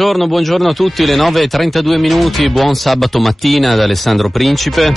Buongiorno, buongiorno a tutti, le 9.32 minuti, buon sabato mattina da Alessandro Principe.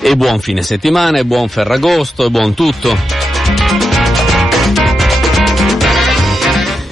E buon fine settimana, e buon Ferragosto, e buon tutto.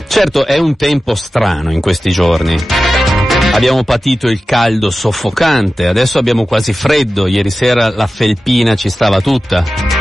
Certo, è un tempo strano in questi giorni. Abbiamo patito il caldo soffocante, adesso abbiamo quasi freddo, ieri sera la felpina ci stava tutta.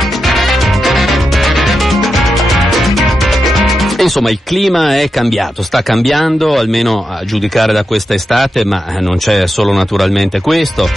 Insomma, il clima è cambiato, sta cambiando, almeno a giudicare da questa estate, ma eh, non c'è solo naturalmente questo.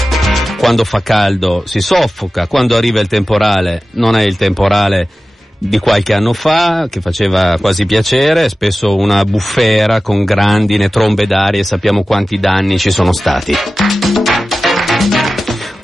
Quando fa caldo si soffoca, quando arriva il temporale non è il temporale di qualche anno fa che faceva quasi piacere, spesso una bufera con grandine, trombe d'aria e sappiamo quanti danni ci sono stati.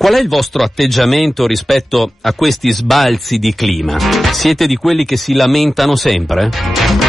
Qual è il vostro atteggiamento rispetto a questi sbalzi di clima? Siete di quelli che si lamentano sempre?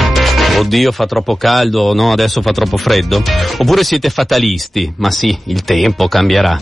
Oddio fa troppo caldo, no adesso fa troppo freddo? Oppure siete fatalisti? Ma sì, il tempo cambierà.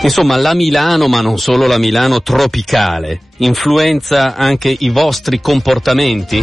Insomma, la Milano, ma non solo la Milano tropicale, influenza anche i vostri comportamenti?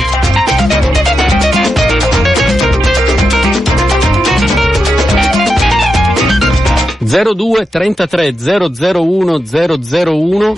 Zero due trentatré zero zero uno zero zero uno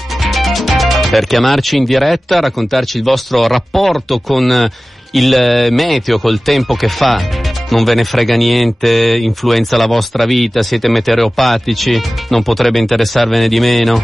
per chiamarci in diretta, raccontarci il vostro rapporto con eh, il eh, meteo, col tempo che fa. Non ve ne frega niente, influenza la vostra vita, siete meteoropatici, non potrebbe interessarvene di meno.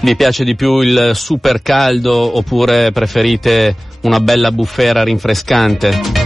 Vi piace di più il super caldo oppure preferite una bella bufera rinfrescante?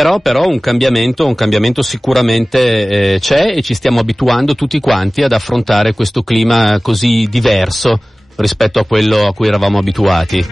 Però, però un cambiamento, un cambiamento sicuramente eh, c'è e ci stiamo abituando tutti quanti ad affrontare questo clima così diverso rispetto a quello a cui eravamo abituati.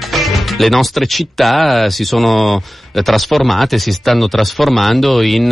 Le nostre città si sono eh, trasformate, si stanno trasformando in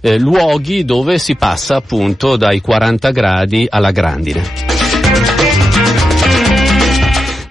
eh, luoghi dove si passa appunto dai 40 gradi alla grandine.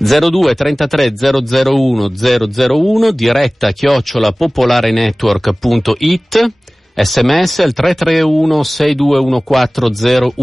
02 33 001 001 diretta chiocciola popolarenetwork.it sms al 331 6214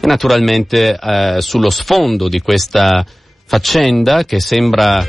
e naturalmente eh, sullo sfondo di questa faccenda che sembra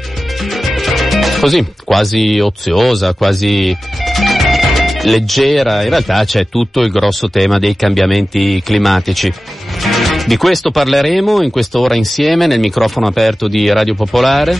così quasi oziosa quasi leggera in realtà c'è tutto il grosso tema dei cambiamenti climatici di questo parleremo in quest'ora insieme nel microfono aperto di Radio Popolare.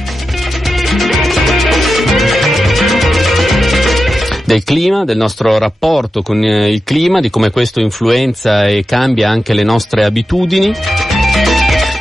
Del clima, del nostro rapporto con eh, il clima, di come questo influenza e cambia anche le nostre abitudini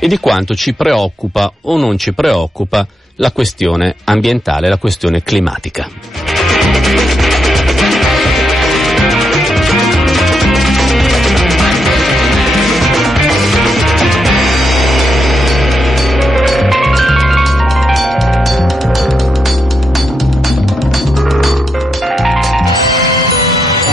e di quanto ci preoccupa o non ci preoccupa la questione ambientale, la questione climatica.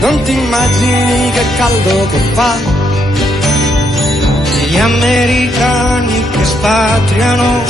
non ti immagini che caldo che fa. Gli americani che spatriano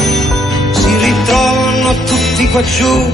si ritrovano tutti qua giù.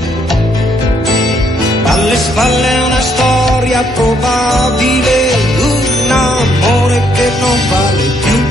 Alle spalle una storia probabile, un amore che non vale più.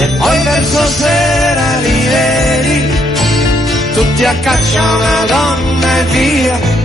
E poi verso sera li vedi, tutti a caccia una donna e via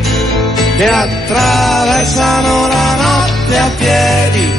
che attraversano la notte a piedi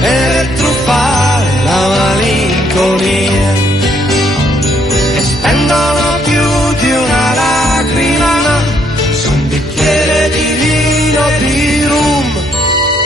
per truffare la malinconia. E spendono più di una lacrima su un bicchiere di vino di rum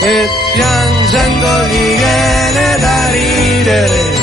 e piangendo gli viene da ridere.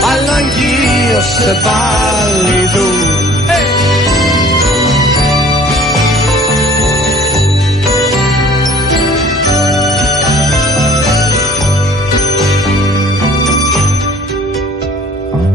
Ballo anch'io se balli tu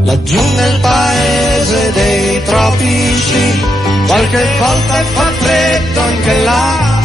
Laggiù nel paese dei tropici, qualche volta fa freddo anche là,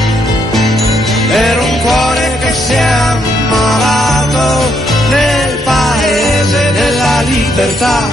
per un cuore che si è ammalato nel paese della libertà.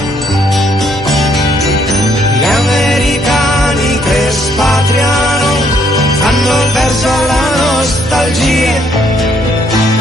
Gli americani che spatriano fanno il verso alla nostalgia,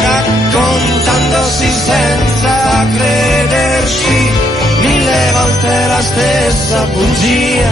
raccontandosi senza crederci volte la stessa bugia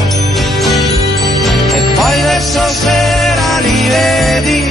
e poi verso sera li vedi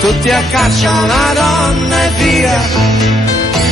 tutti a caccia una donna e via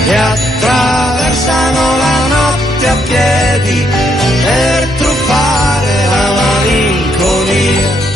e attraversano la notte a piedi per truffare la malinconia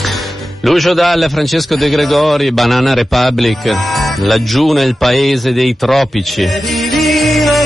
Lucio Dalla, Francesco De Gregori, Banana Republic, laggiù nel paese dei tropici.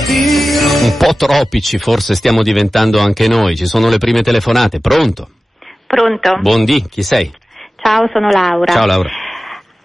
Un po' tropici forse stiamo diventando anche noi, ci sono le prime telefonate, pronto? Pronto? Buondì, chi sei? Ciao, sono Laura. Ciao Laura.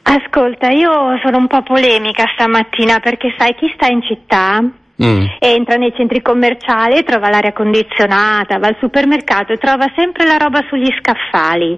Ascolta, io sono un po' polemica stamattina perché sai chi sta in città? Mm. Entra nei centri commerciali, trova l'aria condizionata, va al supermercato e trova sempre la roba sugli scaffali.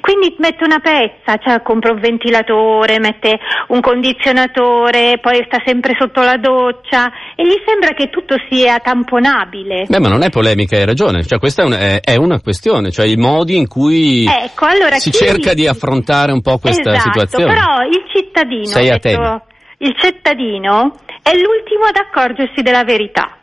Quindi mette una pezza, cioè compra un ventilatore, mette un condizionatore, poi sta sempre sotto la doccia e gli sembra che tutto sia tamponabile. Beh, ma non è polemica, hai ragione, cioè questa è, un- è- è una questione, cioè i modi in cui Ecco, allora si cerca di affrontare un po' questa esatto, situazione. Però il cittadino, Sei a detto, il cittadino è l'ultimo ad accorgersi della verità.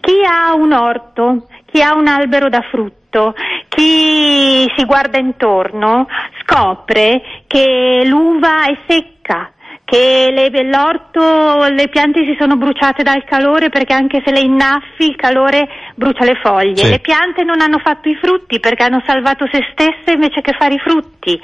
Chi ha un orto, chi ha un albero da frutto, chi si guarda intorno scopre che l'uva è secca, che le- l'orto, le piante si sono bruciate dal calore perché anche se le innaffi il calore brucia le foglie. Sì. Le piante non hanno fatto i frutti perché hanno salvato se stesse invece che fare i frutti.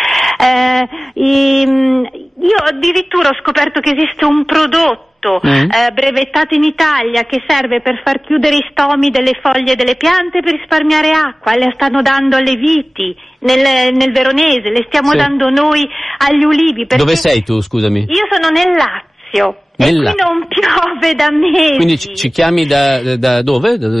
Eh, io addirittura ho scoperto che esiste un prodotto Mm. eh, brevettato in Italia che serve per far chiudere i stomi delle foglie delle piante per risparmiare acqua, le stanno dando alle viti nel, nel veronese, le stiamo Sì. dando noi agli ulivi. Dove sei tu, scusami? Io sono nel Lazio Nel e La- qui non piove da mesi. Quindi ci, ci chiami da, da dove da dove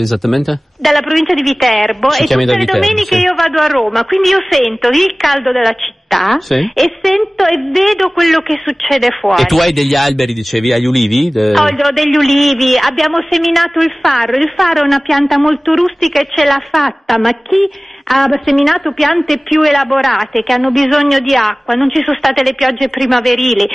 esattamente? dalla provincia di Viterbo Ci e tutte le Viterbo, domeniche sì. io vado a Roma, quindi io sento il caldo della città Sì. e sento e vedo quello che succede fuori. E tu hai degli alberi, dicevi, agli ulivi? De- Ho ho degli ulivi, abbiamo seminato il faro, il faro è una pianta molto rustica e ce l'ha fatta, ma chi ha seminato piante più elaborate che hanno bisogno di acqua, non ci sono state le piogge primaverili,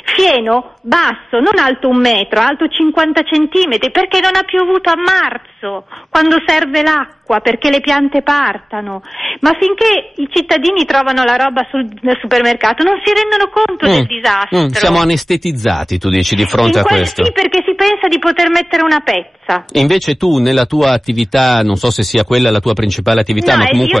fieno basso, non alto un metro, alto 50 centimetri, perché non ha piovuto a marzo, quando serve l'acqua, perché le piante partano, ma finché i cittadini trovano la roba sul, nel supermercato non si rendono conto del Mm, disastro. mm, siamo anestetizzati, tu dici, di fronte In a quel- questo. Sì, perché si pensa di poter mettere una pezza. Invece tu nella tua attività, non so se sia quella la tua principale attività, no, ma comunque...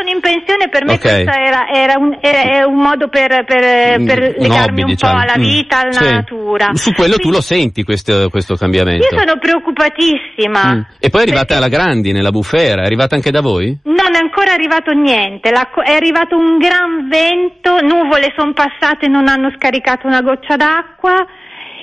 sono in pensione, per me Ok. questo era, era un, era- un modo per, per, Mm, per un legarmi hobby, un diciamo. po' alla Mm. vita, alla Sì. natura. Su quello tu Quindi lo senti questo, questo cambiamento. Io sono preoccupatissima. Mm. E poi è arrivata Perché alla Grandi, nella bufera, è arrivata anche da voi? Non è ancora arrivato niente, La è arrivato un gran vento, nuvole sono passate non hanno scaricato una goccia d'acqua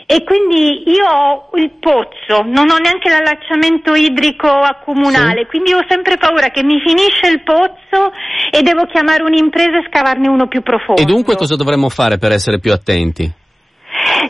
e quindi io ho il pozzo, non ho neanche l'allacciamento idrico comunale, Sì. quindi ho sempre paura che mi finisce il pozzo e devo chiamare un'impresa e scavarne uno più profondo. E dunque cosa dovremmo fare per essere più attenti?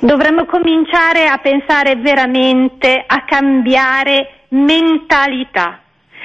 Dovremmo cominciare a pensare veramente a cambiare mentalità,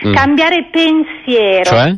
Mm. cambiare pensiero. Cioè?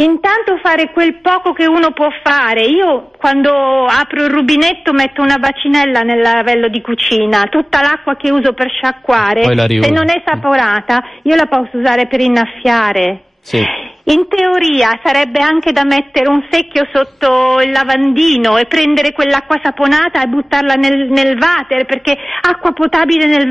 Intanto fare quel poco che uno può fare. Io quando apro il rubinetto metto una bacinella nel lavello di cucina, tutta l'acqua che uso per sciacquare, se non è saporata, io la posso usare per innaffiare. Sì. In teoria sarebbe anche da mettere un secchio sotto il lavandino e prendere quell'acqua saponata e buttarla nel, nel water perché acqua potabile nel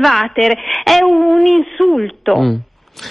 water è un insulto. Mm.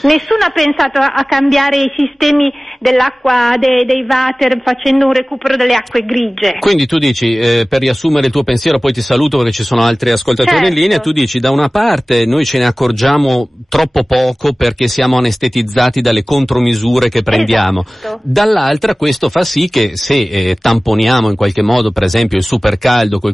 Nessuno ha pensato a, cambiare i sistemi dell'acqua de, dei water facendo un recupero delle acque grigie. Quindi tu dici, eh, per riassumere il tuo pensiero, poi ti saluto perché ci sono altri ascoltatori certo. in linea, tu dici da una parte noi ce ne accorgiamo troppo poco perché siamo anestetizzati dalle contromisure che prendiamo, esatto. dall'altra questo fa sì che se eh, tamponiamo in qualche modo per esempio il supercaldo col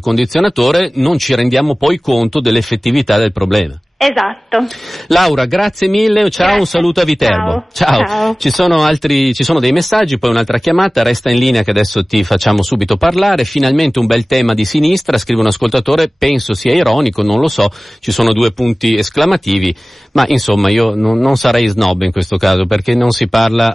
condizionatore non ci rendiamo poi conto dell'effettività del problema. Esatto. Laura, grazie mille, ciao, grazie. un saluto a Viterbo. Ciao. ciao. ciao. Ci sono altri, ci sono dei messaggi, poi un'altra chiamata, resta in linea che adesso ti facciamo subito parlare. Finalmente un bel tema di sinistra, scrive un ascoltatore, penso sia ironico, non lo so, ci sono due punti esclamativi, ma insomma io non, non sarei snob in questo caso perché non si parla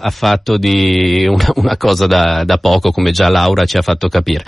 affatto di una, una cosa da, da poco come già Laura ci ha fatto capire.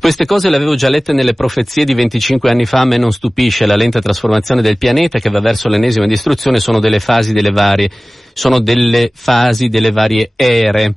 Queste cose le avevo già lette nelle profezie di 25 anni fa, a me non stupisce la lenta trasformazione del pianeta che va verso l'ennesima distruzione sono delle fasi delle varie, sono delle fasi delle varie ere.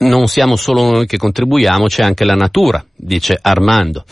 Non siamo solo noi che contribuiamo, c'è anche la natura, dice Armando.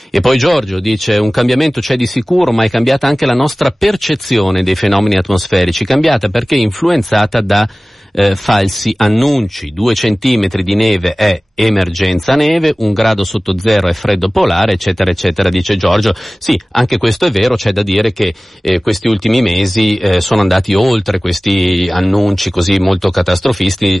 E poi Giorgio dice un cambiamento c'è di sicuro, ma è cambiata anche la nostra percezione dei fenomeni atmosferici, cambiata perché influenzata da eh, falsi annunci. Due centimetri di neve è emergenza neve, un grado sotto zero è freddo polare, eccetera, eccetera, dice Giorgio. Sì, anche questo è vero, c'è da dire che eh, questi ultimi mesi eh, sono andati oltre questi annunci così molto catastrofisti,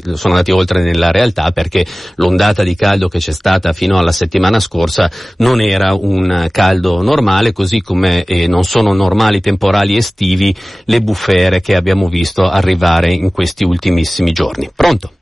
sono andati oltre nella realtà perché l'ondata di caldo che c'è stata fino alla settimana scorsa non era un caldo normale, così come eh, non sono normali temporali estivi le bufere che abbiamo visto arrivare in questi ultimissimi giorni. Pronto?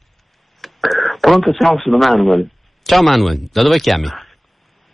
Pronto, ciao, sono Manuel. Ciao Manuel, da dove chiami?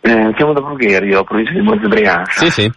Eh, chiamo da Brugherio, provincia di Monte Brianza. Sì, sì.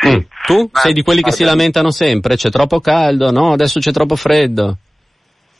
Sì. Mm. Tu Ma, sei di quelli che si lamentano sempre? C'è troppo caldo? No, adesso c'è troppo freddo.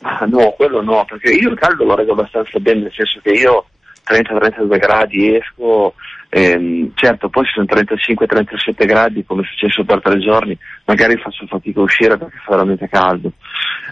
Ah, no, quello no, perché io il caldo lo reggo abbastanza bene, nel senso che io 30-32 gradi esco, ehm, certo poi ci sono 35-37 gradi come è successo per tre giorni, magari faccio fatica a uscire perché fa veramente caldo,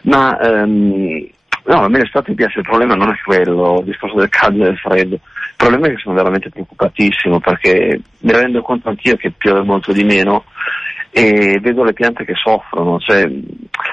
ma ehm, No, a me l'estate piace, il problema non è quello, il discorso del caldo e del freddo. Il problema è che sono veramente preoccupatissimo perché mi rendo conto anch'io che piove molto di meno e vedo le piante che soffrono, cioè,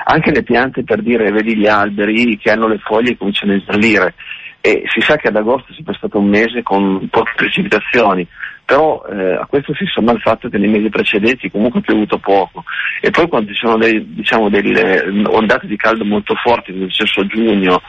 anche le piante per dire, vedi gli alberi che hanno le foglie e cominciano a ingiallire e si sa che ad agosto è sempre stato un mese con poche precipitazioni, però eh, a questo si somma il fatto che nei mesi precedenti comunque ha piovuto poco e poi quando ci sono dei, diciamo, delle ondate di caldo molto forti, successo a giugno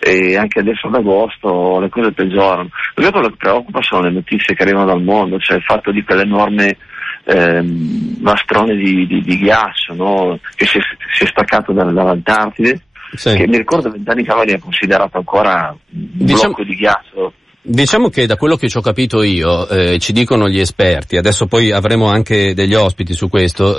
e anche adesso ad agosto, le cose peggiorano. Perché quello che preoccupa sono le notizie che arrivano dal mondo, cioè il fatto di quell'enorme ehm, mastrone di, di, di ghiaccio no? che si è, si è staccato dall'Antartide sì. che mi ricordo vent'anni fa veniva considerato ancora un diciamo, blocco di ghiaccio. Diciamo che da quello che ci ho capito io, eh, ci dicono gli esperti, adesso poi avremo anche degli ospiti su questo,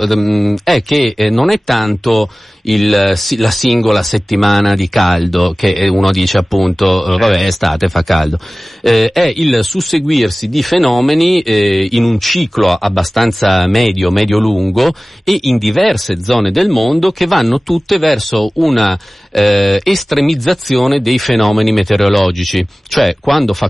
ehm, è che eh, non è tanto il, la singola settimana di caldo che uno dice appunto, eh, vabbè è estate, fa caldo, eh, è il susseguirsi di fenomeni eh, in un ciclo abbastanza medio, medio-lungo e in diverse zone del mondo che vanno tutte verso una eh, estremizzazione dei fenomeni meteorologici, cioè quando fa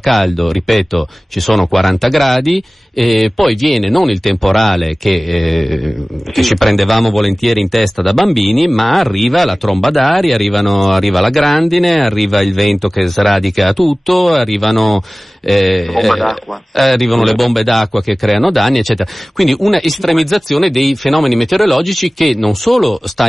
caldo, ripeto, ci sono 40 gradi, e poi viene non il temporale che, eh, che ci prendevamo volentieri in testa da bambini, ma arriva la tromba d'aria, arrivano, arriva la grandine, arriva il vento che sradica tutto, arrivano, eh, eh, arrivano le bombe d'acqua che creano danni, eccetera. Quindi una estremizzazione dei fenomeni meteorologici che non solo sta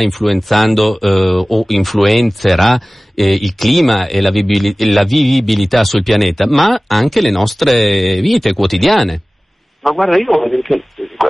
influenzando eh, o influenzerà eh, il clima e la, la vivibilità sul pianeta, ma anche le nostre vite quotidiane. Ma guarda, io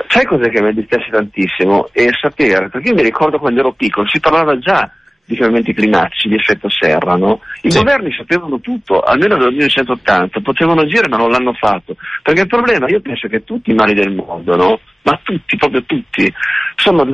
sai cos'è che mi dispiace tantissimo? È sapere, perché io mi ricordo quando ero piccolo, si parlava già di cambiamenti climatici, di effetto serra, no? I sì. governi sapevano tutto, almeno nel 1980, potevano agire ma non l'hanno fatto. Perché il problema, io penso che tutti i mali del mondo, no? Ma tutti, proprio tutti, sono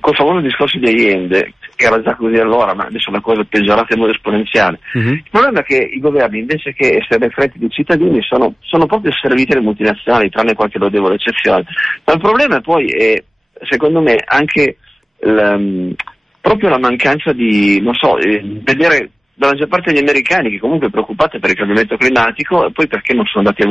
col famoso discorso di Allende, era già così allora, ma adesso la cosa è peggiorata in modo esponenziale. Mhm. Il problema è che i governi, invece che essere freddi dei cittadini, sono, sono proprio serviti alle multinazionali, tranne qualche lodevole eccezione. Ma il problema poi, è, secondo me, anche il, um, proprio la mancanza di, non so, eh, vedere dalla maggior parte degli americani che comunque preoccupati per il cambiamento climatico e poi perché non sono andati a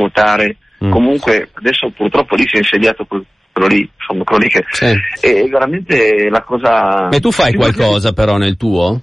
votare. Mm. Comunque adesso purtroppo lì si è insediato quel- lì, insomma, quello lì che Sì. è veramente la cosa... E tu fai qualcosa però nel tuo?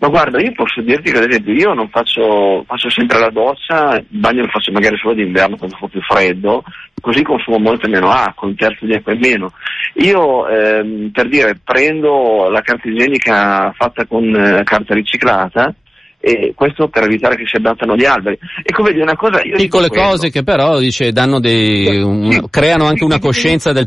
ma guarda, io posso dirti che ad esempio io non faccio, faccio sempre la doccia, il bagno lo faccio magari solo d'inverno quando fa più freddo, così consumo molto meno acqua, un terzo di acqua in meno. Io ehm, per dire prendo la carta igienica fatta con eh, carta riciclata e questo per evitare che si abbattano gli alberi. E come vedi una cosa... Io Piccole quello. cose che però dice, danno dei, un- sì, creano anche sì, una sì, coscienza del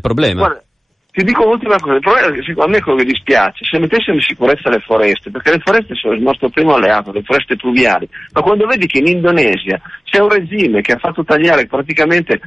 problema. Guarda, ti dico un'ultima cosa, il problema è che secondo me quello che dispiace, se mettessimo in sicurezza le foreste, perché le foreste sono il nostro primo alleato, le foreste pluviali, ma quando vedi che in Indonesia c'è un regime che ha fatto tagliare praticamente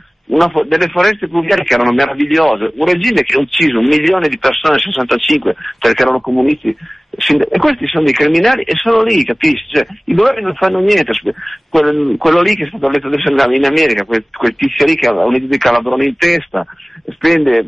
fo- delle foreste pluviali che erano meravigliose, un regime che ha ucciso un milione di persone nel 65 perché erano comunisti, e questi sono dei criminali e sono lì, capisci? Cioè, I governi non fanno niente, su- quel- quello lì che è stato letto adesso in America, quel, quel tizio lì che ha un dito di calabrone in testa, spende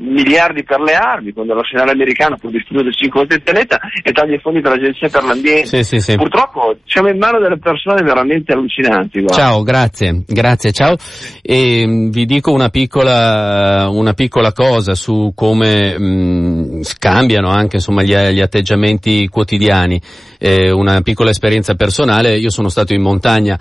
miliardi per le armi, quando l'arsenale americano può distruggere 5 volte il pianeta e taglia i fondi per l'agenzia per l'ambiente. Sì, sì, sì. Purtroppo siamo in mano delle persone veramente allucinanti. guarda. Ciao, grazie, grazie, ciao. E, mh, vi dico una piccola, una piccola cosa su come mh, cambiano anche insomma, gli, gli atteggiamenti quotidiani. Eh, una piccola esperienza personale, io sono stato in montagna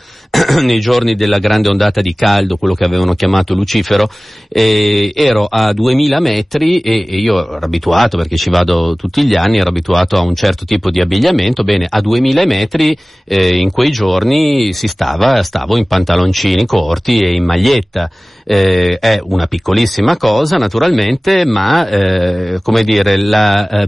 nei giorni della grande ondata di caldo, quello che avevano chiamato Lucifero, e ero a 2000 metri e, e io ero abituato, perché ci vado tutti gli anni, ero abituato a un certo tipo di abbigliamento, bene, a 2000 metri eh, in quei giorni si stava, stavo in pantaloncini corti e in maglietta. Eh, è una piccolissima cosa naturalmente, ma eh, come dire, la eh,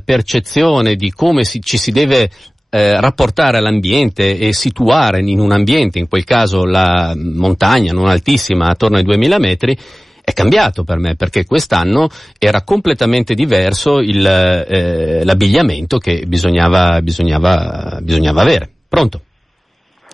percezione di come si- ci si deve eh, rapportare all'ambiente e situare in un ambiente, in quel caso la montagna non altissima, attorno ai 2000 metri, è cambiato per me perché quest'anno era completamente diverso il, eh, l'abbigliamento che bisognava, bisognava, bisognava avere. Pronto?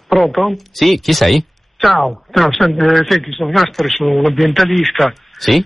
Pronto? Sì, chi sei? Ciao, ciao sen- eh, senti, sono Gaspari, sono un ambientalista, Sì?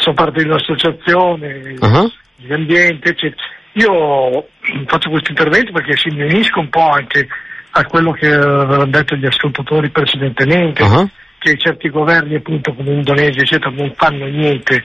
sono parte di un'associazione Ah, di ambiente, eccetera. Io faccio questo intervento perché si mi unisco un po' anche a quello che avevano detto gli ascoltatori precedentemente, ah. Che certi governi appunto come Indonesia eccetera non fanno niente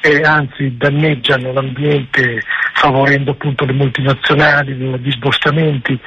e anzi danneggiano l'ambiente favorendo appunto le multinazionali, gli spostamenti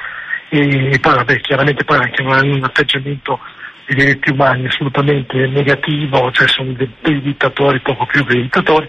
e, poi vabbè chiaramente poi anche hanno un atteggiamento dei diritti umani assolutamente negativo, cioè sono dei, dei dittatori poco più che dittatori.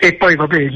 E poi vabbè.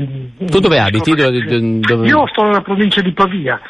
Tu dove abiti? Dove- Io sto nella provincia di Pavia.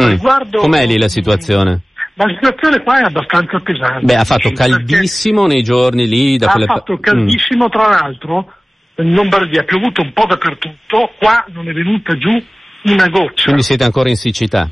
Mm. Riguardo- Com'è lì la situazione? La situazione qua è abbastanza pesante. Beh, ha fatto caldissimo nei giorni lì da Ha quelle fatto Mm. caldissimo, tra l'altro, in Lombardia ha piovuto un po' dappertutto, qua non è venuta giù una goccia. Quindi siete ancora in siccità?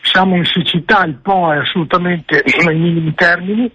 Siamo in siccità, il Po è assolutamente ai minimi termini,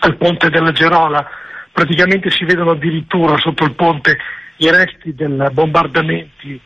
al ponte della Gerola praticamente si vedono addirittura sotto il ponte i resti dei bombardamenti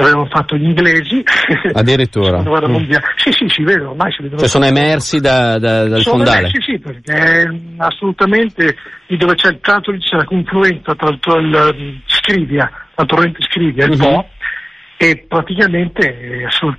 che avevano fatto gli inglesi. Addirittura. Mm. Sì, sì, si vedono, ormai si vedono. Cioè sono emersi da- da- dal Sono fondale? emersi, sì, perché mm, assolutamente lì dove c'è il tratto lì c'è la confluenza tra il, il mm, Scrivia, la torrente Scrivia e il Mhm. Po e praticamente eh, assolut-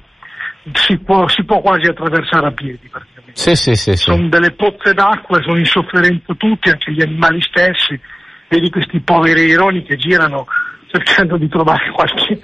si, può, si può quasi attraversare a piedi. Sì, sì, sì, sì. Sono delle pozze d'acqua, sono in sofferenza tutti, anche gli animali stessi. Vedi questi poveri ironi che girano cercando di trovare qualche,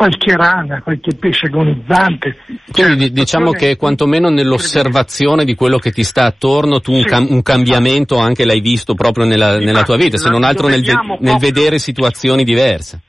qualche rana, qualche pesce agonizzante. Quindi di- Cioè, diciamo che quantomeno nell'osservazione di quello che ti sta attorno tu un, Sì. cam- un cambiamento anche l'hai visto proprio nella, nella tua vita, se non altro nel, vediamo nel vedere situazioni diverse.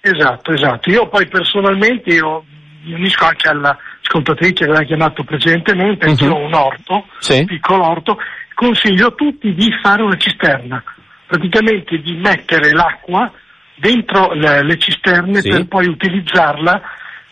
Esatto, esatto. Io poi personalmente io mi unisco anche all'ascoltatrice che l'ha chiamato precedentemente, anch'io ho un orto, Sì. un piccolo orto, consiglio a tutti di fare una cisterna, praticamente di mettere l'acqua dentro le, le cisterne Sì. per poi utilizzarla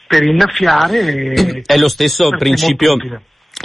per innaffiare. e- È lo stesso principio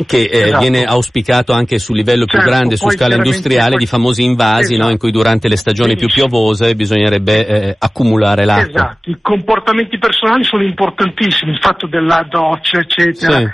che eh, esatto. viene auspicato anche su livello più certo, grande, su scala industriale, di famosi invasi esatto. no, in cui durante le stagioni Benissimo. più piovose bisognerebbe eh, accumulare l'acqua. Esatto, i comportamenti personali sono importantissimi, il fatto della doccia, eccetera. Sì.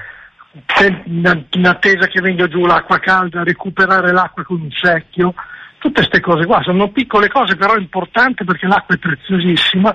In attesa che venga giù l'acqua calda, recuperare l'acqua con un secchio, tutte queste cose qua sono piccole cose però importanti perché l'acqua è preziosissima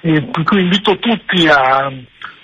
e cui invito tutti a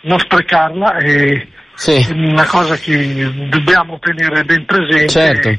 non sprecarla e sì. è una cosa che dobbiamo tenere ben presente. Certo.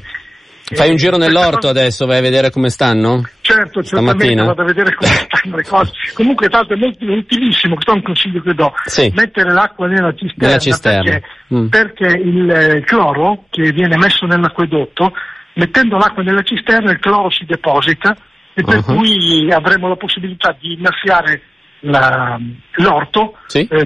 Fai un giro nell'orto adesso, vai a vedere come stanno? Certo, certamente vado a vedere come stanno le cose. Comunque tanto è molto utilissimo, questo è un consiglio che do, sì. mettere l'acqua nella cisterna, nella cisterna. Perché, mm. perché, il eh, cloro che viene messo nell'acquedotto, mettendo l'acqua nella cisterna il cloro si deposita e per uh-huh. cui avremo la possibilità di innaffiare la, l'orto sì. eh,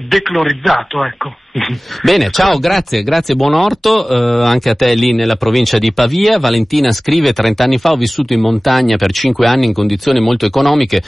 declorizzato. Ecco. Bene, ciao, grazie, grazie, buon orto, eh, anche a te lì nella provincia di Pavia. Valentina scrive, 30 anni fa ho vissuto in montagna per 5 anni in condizioni molto economiche,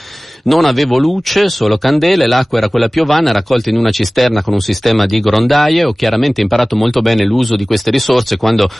non avevo luce, solo candele, l'acqua era quella piovana, raccolta in una cisterna con un sistema di grondaie, ho chiaramente imparato molto bene l'uso di queste risorse quando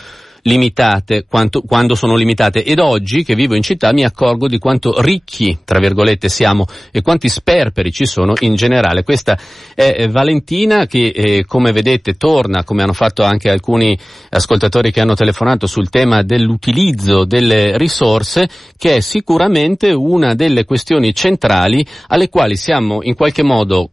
limitate quanto, quando sono limitate ed oggi che vivo in città mi accorgo di quanto ricchi, tra virgolette, siamo e quanti sperperi ci sono in generale. Questa è Valentina che eh, come vedete torna, come hanno fatto anche alcuni ascoltatori che hanno telefonato sul tema dell'utilizzo delle risorse, che è sicuramente una delle questioni centrali alle quali siamo in qualche modo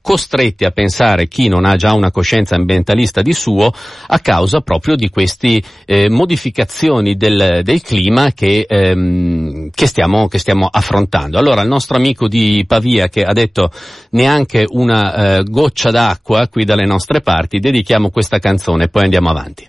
costretti a pensare chi non ha già una coscienza ambientalista di suo a causa proprio di questi eh, modificazioni modificazioni del, del clima che, ehm, che, stiamo, che, stiamo, affrontando. Allora il nostro amico di Pavia che ha detto neanche una eh, goccia d'acqua qui dalle nostre parti, dedichiamo questa canzone e poi andiamo avanti.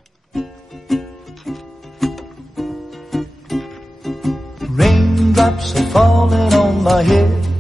Raindrops are falling on my head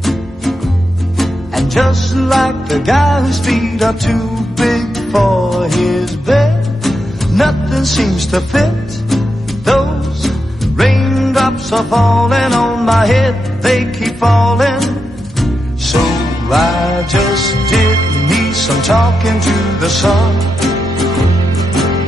And just like the guy whose feet are too big for his bed Nothing seems to fit Those raindrops are falling on my head, they keep falling. So I just did me some talking to the sun.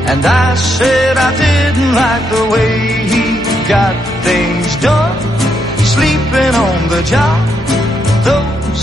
And I said I didn't like the way he got things done. Sleeping on the job, those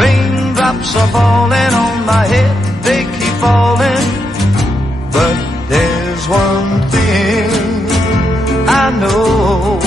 raindrops are falling on my head, they keep falling. But there's one thing I know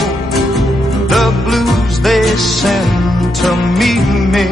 the blues they send to meet me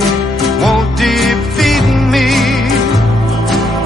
won't defeat me.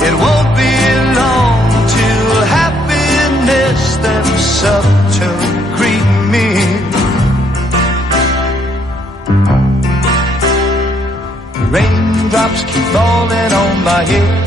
It won't be long till happiness steps up to greet me. Raindrops keep falling on my head,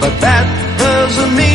but that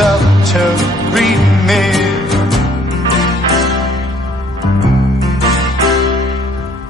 up to greet me.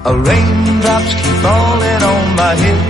A raindrops keep falling on my head,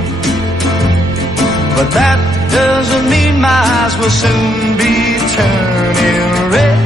but that doesn't mean my eyes will soon be turning red.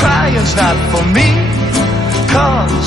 Crying's not for me, cause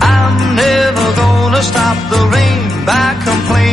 I'm never gonna stop the rain by complaining.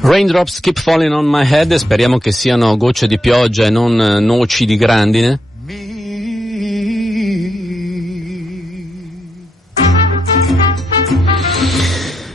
Raindrops keep falling on my head, speriamo che siano gocce di pioggia e non eh, noci di grandine.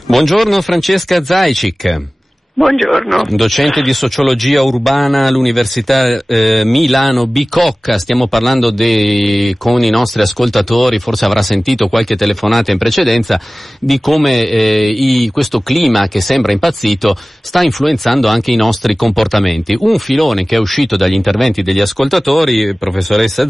Buongiorno Francesca Zajcik. Buongiorno. Docente di sociologia urbana all'Università eh, Milano Bicocca, stiamo parlando dei, con i nostri ascoltatori, forse avrà sentito qualche telefonata in precedenza, di come eh, i, questo clima che sembra impazzito sta influenzando anche i nostri comportamenti. Un filone che è uscito dagli interventi degli ascoltatori, professoressa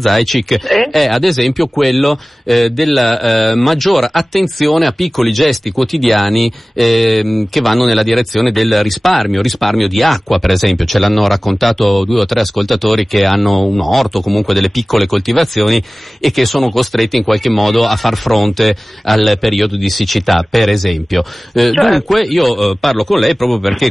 Zajcik, sì. è ad esempio quello eh, della eh, maggior attenzione a piccoli gesti quotidiani ehm, che vanno nella direzione del risparmio risparmio, risparmio di acqua per esempio, ce l'hanno raccontato due o tre ascoltatori che hanno un orto, comunque delle piccole coltivazioni e che sono costretti in qualche modo a far fronte al periodo di siccità, per esempio. Eh, certo. Dunque io eh, parlo con lei proprio perché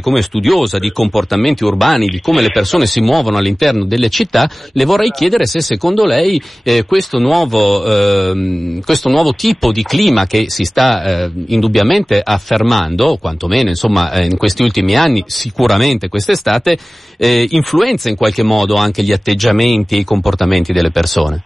come studiosa di comportamenti urbani, di come le persone si muovono all'interno delle città, le vorrei chiedere se secondo lei eh, questo, nuovo, ehm, questo nuovo tipo di clima che si sta eh, indubbiamente affermando, quantomeno insomma eh, in questi ultimi anni, anni, sicuramente quest'estate, eh, influenza in qualche modo anche gli atteggiamenti e i comportamenti delle persone?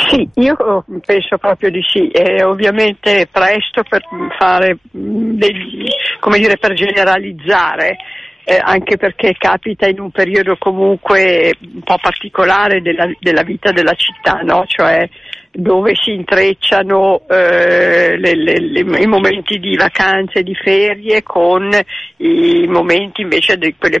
Sì, io penso proprio di sì, è ovviamente presto per fare degli, come dire, per generalizzare, eh, anche perché capita in un periodo comunque un po' particolare della, della vita della città, no? Cioè dove si intrecciano eh, le, le, le, i momenti di vacanze, di ferie con i momenti invece di quelle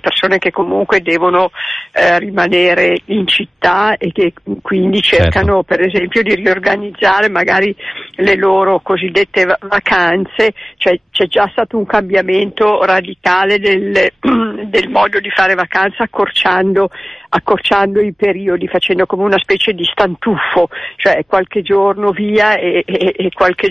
persone che comunque devono eh, rimanere in città e che quindi cercano certo. per esempio di riorganizzare magari le loro cosiddette vacanze, cioè c'è già stato un cambiamento radicale del, del modo di fare vacanza accorciando, accorciando, i periodi, facendo come una specie di stantuffo, cioè qualche giorno via e, e, e qualche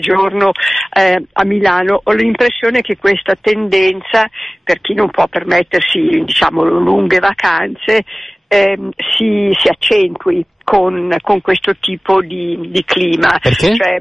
giorno eh, a Milano. Ho l'impressione che questa tendenza, per chi non può permettersi diciamo, lunghe vacanze, eh, si, si, accentui con, con, questo tipo di, di clima. Perché? Cioè,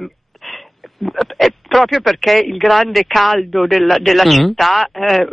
è proprio perché il grande caldo della, della mm. città eh,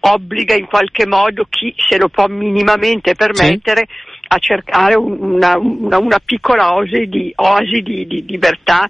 obbliga in qualche modo chi se lo può minimamente permettere sì. a cercare una, una, una piccola oasi di, oasi di, di libertà.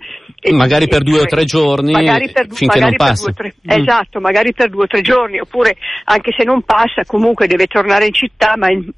Magari per due o tre giorni per, finché non passa. Tre, mm. Esatto, magari per due o tre giorni, oppure anche se non passa comunque deve tornare in città, ma in,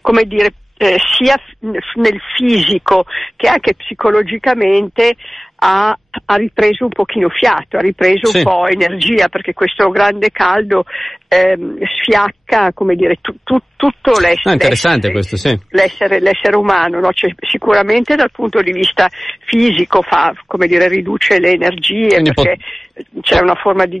come dire eh, sia nel fisico che anche psicologicamente ha, ha, ripreso un pochino fiato, ha ripreso sì. un po' energia perché questo grande caldo ehm, sfiacca come dire, tu, tu, tutto l'essere, ah, interessante questo, sì. l'essere, l'essere umano. No? Cioè, sicuramente dal punto di vista fisico fa, come dire, riduce le energie Quindi perché pot- c'è una forma di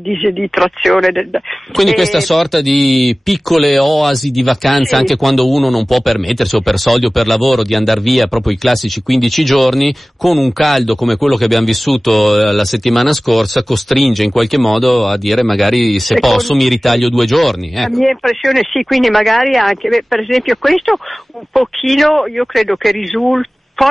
diseditrazione. Del, Quindi e... questa sorta di piccole oasi di vacanza sì. anche quando uno non può permettersi o per soldi o per lavoro di andare via proprio i classici 15 giorni con un caldo come quello che abbiamo vissuto eh, la settimana scorsa costringe in qualche modo a dire magari se Secondo posso mi ritaglio due giorni. Ecco. La mia impressione sì, quindi magari anche, per esempio questo un pochino io credo che risulti può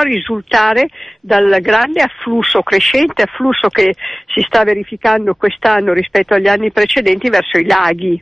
risultare dal grande afflusso, crescente afflusso che si sta verificando quest'anno rispetto agli anni precedenti verso i laghi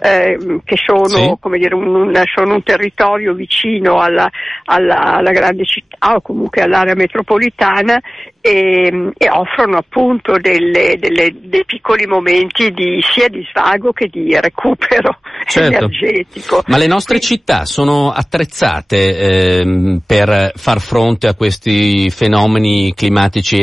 eh, che sono, sì. dire, un, sono, un, territorio vicino alla, alla, alla, grande città o comunque all'area metropolitana e, e offrono appunto delle, delle, dei piccoli momenti di, sia di svago che di recupero certo. energetico. Ma le nostre Quindi, città sono attrezzate ehm, per far fronte a questi fenomeni climatici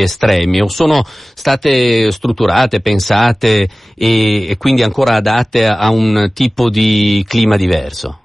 estremi o sono state strutturate, pensate e, e quindi ancora adatte a un tipo di clima diverso?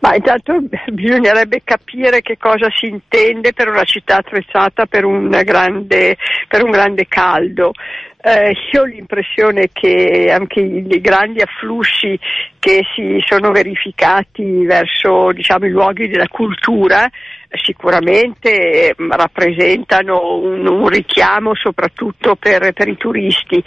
Ma intanto bisognerebbe capire che cosa si intende per una città attrezzata per un grande, per un grande caldo. Eh, io ho l'impressione che anche i, i, grandi afflussi che si sono verificati verso diciamo, i luoghi della cultura sicuramente mm, rappresentano un, un richiamo soprattutto per, per, i turisti,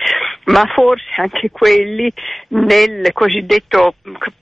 ma forse anche quelli nel cosiddetto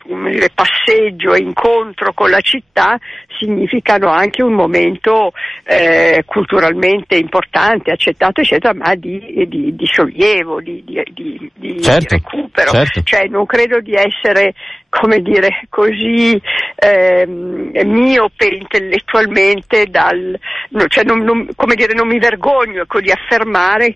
dire, passeggio e incontro con la città significano anche un momento eh, culturalmente importante, accettato, eccetera, ma di, di, di sollievo, di, di certo, recupero. Certo. Cioè, non credo di essere come dire, così ehm, miope intellettualmente dal, no, cioè non, non, come dire, non mi vergogno ecco, di affermare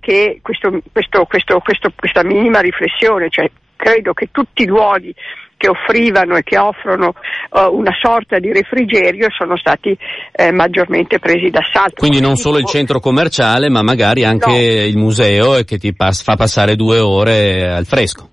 che questo, questo, questo, questa minima riflessione, cioè credo che tutti i luoghi che offrivano e che offrono uh, una sorta di refrigerio sono stati eh, maggiormente presi d'assalto. Quindi non solo il centro commerciale, ma magari anche no. il museo che ti fa passare due ore al fresco.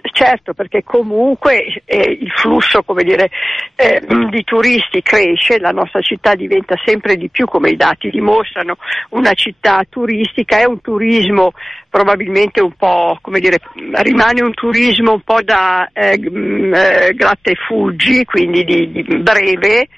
Certo, perché comunque eh, il flusso dire, eh, di turisti cresce, la nostra città diventa sempre di più, come i dati dimostrano, una città turistica, è un turismo probabilmente un po', come dire, rimane un turismo un po' da eh, mm, eh, gratta e fuggi, quindi di, di breve,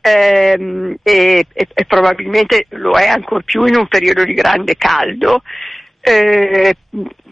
ehm, e, e, e, probabilmente lo è ancor più in un periodo di grande caldo. Eh,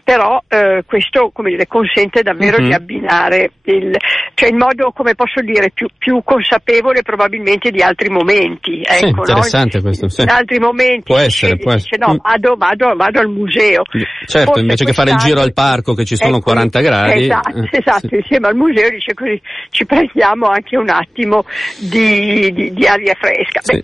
però eh, questo dire, consente davvero uh-huh. di mhm. abbinare il, cioè in modo, come posso dire, più, più consapevole probabilmente di altri momenti. Ecco, sì, interessante no? questo. Sì. In altri momenti può essere, dice, può essere. no, vado, vado, vado, al museo. Certo, Forse invece che fare il giro al parco che ci sono ecco, 40 gradi. Esatto, eh, esatto sì. insieme al museo dice così ci prendiamo anche un attimo di, di, di aria fresca. Beh,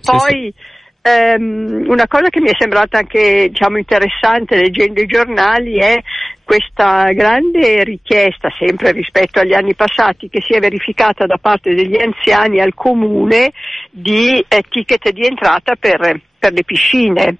poi Um, una cosa che mi è sembrata anche diciamo, interessante leggendo i giornali è questa grande richiesta, sempre rispetto agli anni passati, che si è verificata da parte degli anziani al comune di eh, ticket di entrata per, per le piscine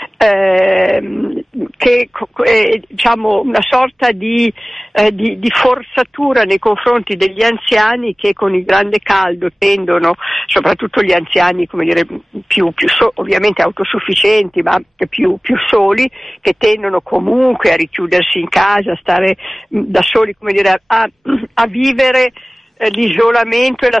ehm, che è diciamo, una sorta di, eh, di, di, forzatura nei confronti degli anziani che con il grande caldo tendono, soprattutto gli anziani dire, più, più so, ovviamente autosufficienti ma più, più, soli, che tendono comunque a richiudersi in casa, a stare da soli, dire, a, a, vivere eh, l'isolamento e la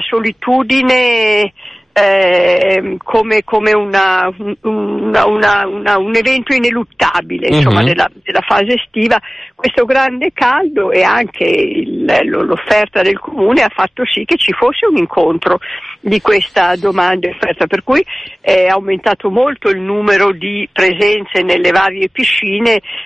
solitudine eh, come, come una, una, una, un evento ineluttabile insomma, uh-huh. della, della, fase estiva. Questo grande caldo e anche il, l'offerta del comune ha fatto sì che ci fosse un incontro di questa domanda e offerta, per cui è aumentato molto il numero di presenze nelle varie piscine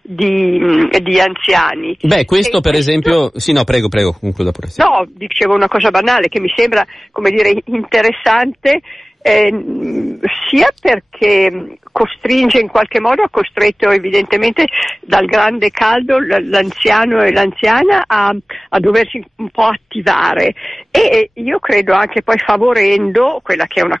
di, di anziani. Beh, questo e per questo... esempio, sì no, prego, prego, concluda pure. Sì. No, dicevo una cosa banale che mi sembra, come dire, interessante eh, sia perché costringe in qualche modo, ha costretto evidentemente dal grande caldo l'anziano e l'anziana a, a doversi un po' attivare. E io credo anche poi favorendo quella che è una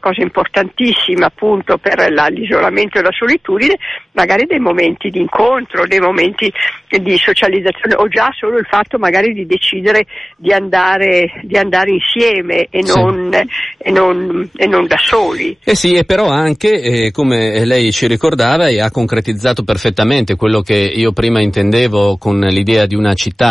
cosa importantissima appunto per la, l'isolamento e la solitudine, magari dei momenti di incontro, dei momenti di socializzazione o già solo il fatto magari di decidere di andare, di andare insieme e non, sì. e, non, e non da soli. Eh sì, e però anche, eh, come lei ci ricordava e ha concretizzato perfettamente quello che io prima intendevo con l'idea di una città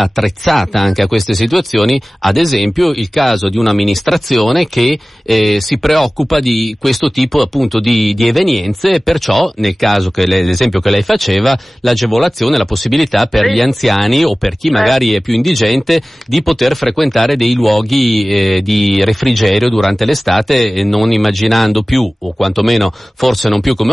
attrezzata anche a queste situazioni, ad esempio il caso di un'amministrazione che eh, si preoccupa di questo tipo appunto di, di evenienze e perciò nel caso che lei, l'esempio che lei faceva, l'agevolazione, la possibilità per gli anziani o per chi magari è più indigente di poter frequentare dei luoghi eh, di refrigerio durante l'estate non immaginando più o quantomeno forse non più come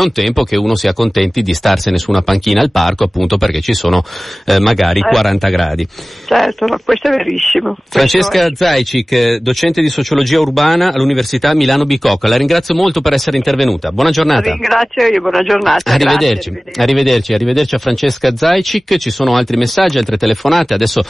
un tempo che uno si accontenti di starsene su una panchina al parco appunto perché ci sono eh, magari eh, 40 gradi. Certo, ma questo è verissimo. Francesca è... Zaicic, docente di sociologia urbana all'Università Milano Bicocca, la ringrazio molto per essere intervenuta. Buona giornata. Ringrazio io, buona giornata. Arrivederci. Grazie, arrivederci, arrivederci a Francesca Zaicic, ci sono altri messaggi, altre telefonate, adesso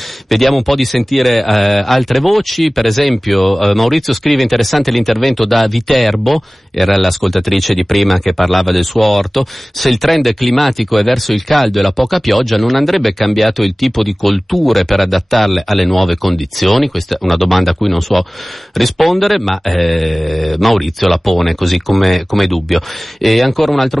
vediamo un po' di sentire eh, altre voci, per esempio eh, Maurizio scrive interessante l'intervento da Viterbo, era l'ascoltatrice di prima che parlava del suo orto, se il trend climatico è verso il caldo e la poca pioggia non andrebbe cambiato il tipo di colture per adattarle alle nuove condizioni? Questa è una domanda a cui non so rispondere, ma eh, Maurizio la pone così come, come dubbio. E ancora un altro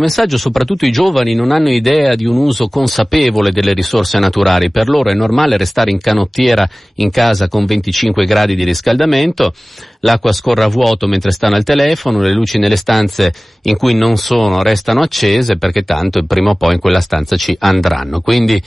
messaggio, soprattutto i giovani non hanno idea di un uso consapevole delle risorse naturali, per loro è normale restare in canottiera in casa con 25 gradi di riscaldamento, l'acqua scorre a vuoto mentre stanno al telefono, le luci nelle stanze in cui non sono restano accese perché tanto prima o poi in quella stanza ci andranno. Quindi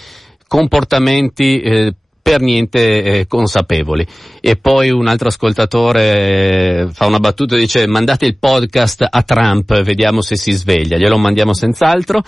comportamenti eh, per niente eh, consapevoli. E poi un altro ascoltatore eh, fa una battuta e dice mandate il podcast a Trump, vediamo se si sveglia, glielo mandiamo senz'altro.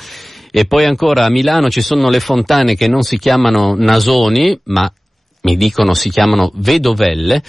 E poi ancora a Milano ci sono le fontane che non si chiamano nasoni, ma mi dicono si chiamano vedovelle,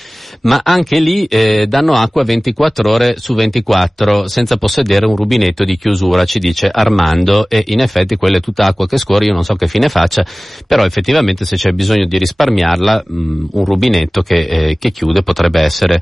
ma anche lì eh, danno acqua 24 ore su 24 senza possedere un rubinetto di chiusura, ci dice Armando, e in effetti quella è tutta acqua che scorre, io non so che fine faccia, però effettivamente se c'è bisogno di risparmiarla, mh, mm, un rubinetto che, eh, che chiude potrebbe essere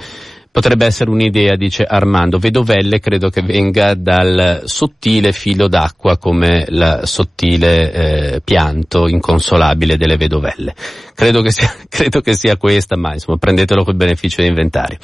Potrebbe essere un'idea, dice Armando. Vedovelle credo che venga dal sottile filo d'acqua come il sottile eh, pianto inconsolabile delle vedovelle. Credo che, sia, credo che sia questa, ma insomma prendetelo col beneficio di inventario.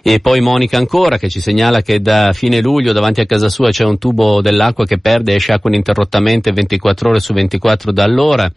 E poi Monica ancora che ci segnala che da fine luglio davanti a casa sua c'è un tubo dell'acqua che perde e esce acqua ininterrottamente 24 ore su 24 da allora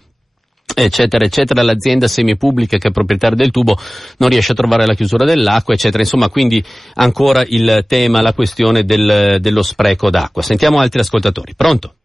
eccetera eccetera. L'azienda semipubblica che è proprietaria del tubo non riesce a trovare la chiusura dell'acqua eccetera. Insomma quindi ancora il tema la questione del, dello spreco d'acqua. Sentiamo altri ascoltatori. Pronto?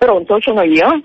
pronto sono io?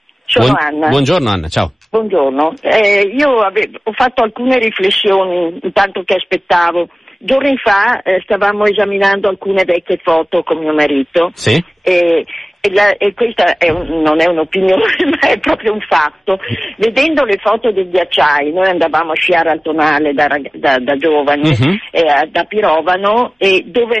Sono Buon, Anna. buongiorno Anna ciao. Buongiorno. Eh, io avevo, ho fatto alcune riflessioni intanto che aspettavo. Giorni fa eh, stavamo esaminando alcune vecchie foto con mio marito. Sì? e, la, e questa è un, non è un'opinione ma è proprio un fatto. Vedendo le foto dei ghiacciai, noi andavamo a sciare al Tonale da, da, da giovani, uh-huh. eh, da Pirovano e dove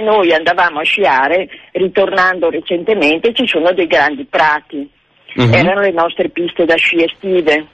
noi andavamo a sciare, ritornando recentemente, ci sono dei grandi prati. Uh-huh. Erano le nostre piste da sci estive.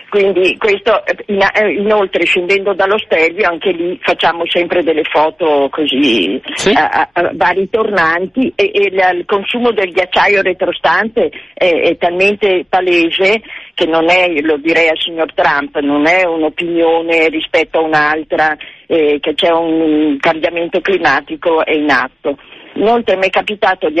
Quindi questo, eh, inoltre scendendo dallo Stelvio anche lì facciamo sempre delle foto così sì. a, a, vari tornanti e, e il consumo del ghiacciaio retrostante è, è, talmente palese che non è, lo direi al signor Trump, non è un'opinione rispetto a un'altra, eh, che c'è un cambiamento climatico è in atto. Inoltre mi è capitato di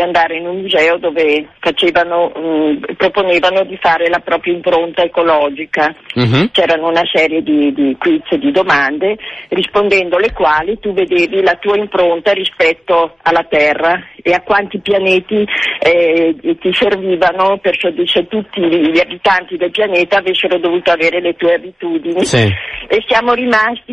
andare in un museo dove facevano, mh, mm, proponevano di fare la propria impronta ecologica. Uh-huh. C'erano una serie di, di quiz e di domande, rispondendo alle quali tu vedevi la tua impronta rispetto alla Terra e a quanti pianeti eh, ti servivano per se tutti gli abitanti del pianeta avessero dovuto avere le tue abitudini. Sì. E siamo rimasti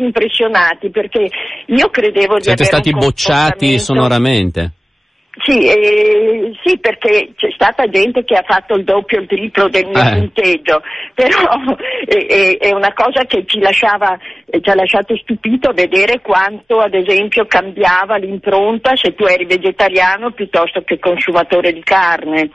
impressionati perché io credevo di Siete stati bocciati sonoramente. Sì, eh, sì, perché c'è stata gente che ha fatto il doppio, il triplo del mio eh. punteggio, però eh, è una cosa che ci, lasciava, ci ha lasciato stupito vedere quanto ad esempio cambiava l'impronta se tu eri vegetariano piuttosto che consumatore di carne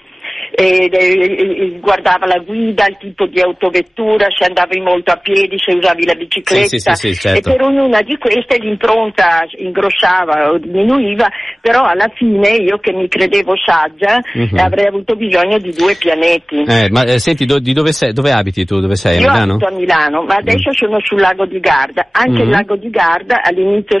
eh, eh, guardava la guida, il tipo di autovettura, se andavi molto a piedi, se usavi la bicicletta sì, sì, sì, certo. e per ognuna di queste l'impronta ingrossava o diminuiva, però alla fine io che mi credevo saggia uh-huh. avrei avuto bisogno di due pianeti. Eh, ma eh, senti, do, di dove, sei, dove abiti tu? Dove sei? Io abito a Milano, ma adesso uh sono sul lago di Garda. Anche uh-huh. il lago di Garda all'inizio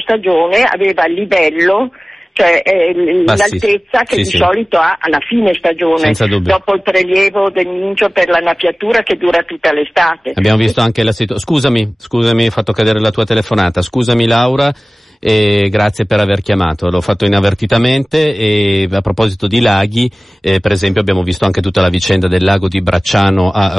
stagione aveva il livello cioè eh, l'altezza che sì, di sì. solito ha alla fine stagione, dopo il prelievo del mincio per la nappiatura che dura tutta l'estate. Abbiamo visto anche la situazione. Scusami, scusami, ho fatto cadere la tua telefonata. Scusami Laura. E grazie per aver chiamato, l'ho fatto inavvertitamente e a proposito di laghi, eh, per esempio abbiamo visto anche tutta la vicenda del lago di Bracciano a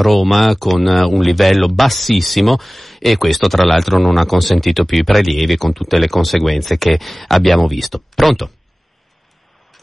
Roma con un livello bassissimo e questo tra l'altro non ha consentito più i prelievi con tutte le conseguenze che abbiamo visto. Pronto?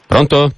Pronto?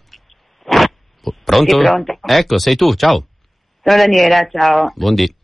Pronto? Sì, pronto? Ecco, sei tu, ciao. Sono Daniela, ciao. Buondì.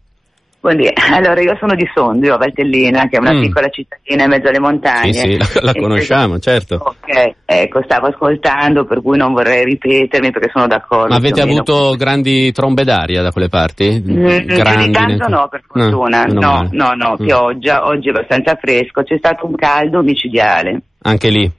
Buondì. Allora, io sono di Sondio, a Valtellina, che è una mm. piccola cittadina in mezzo alle montagne. Sì, sì, la, la conosciamo, certo. Ok, ecco, stavo ascoltando, per cui non vorrei ripetermi perché sono d'accordo. Ma avete avuto grandi trombe d'aria da quelle parti? Mm, grandi, tanto no, per fortuna. No, no, no, no, mm. pioggia, oggi è abbastanza fresco, c'è stato un caldo micidiale. Anche lì?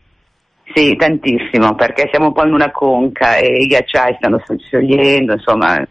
Sì, tantissimo, perché siamo un po' in una conca e i ghiacciai stanno sciogliendo, insomma,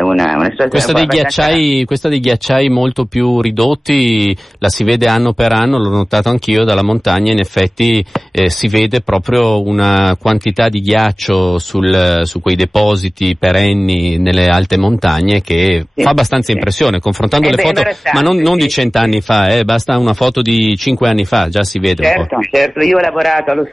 una, una questa, dei ghiacciai, questa dei ghiacciai molto più ridotti la si vede anno per anno, l'ho notato anch'io dalla montagna, in effetti eh, si vede proprio una quantità di ghiaccio sul, su quei depositi perenni nelle alte montagne che sì, fa abbastanza sì. impressione, confrontando eh le foto, ma non, non sì. di cent'anni fa, eh, basta una foto di cinque anni fa, già si vede certo, Certo, io ho lavorato allo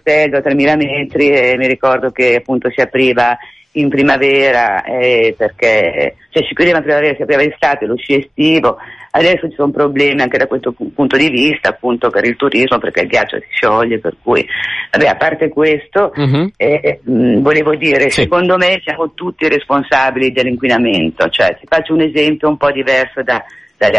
Stelvio a 3000 metri e mi ricordo che appunto si apriva in primavera eh, perché cioè, si chiudeva in primavera, si apriva l'estate, lo sci estivo, adesso ci sono problemi anche da questo punto di vista appunto per il turismo perché il ghiaccio si scioglie per cui vabbè a parte questo uh-huh. eh, mh, volevo dire sì. secondo me siamo tutti responsabili dell'inquinamento cioè ti faccio un esempio un po' diverso da, dalle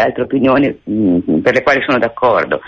altre opinioni mh, mm, per le quali sono d'accordo.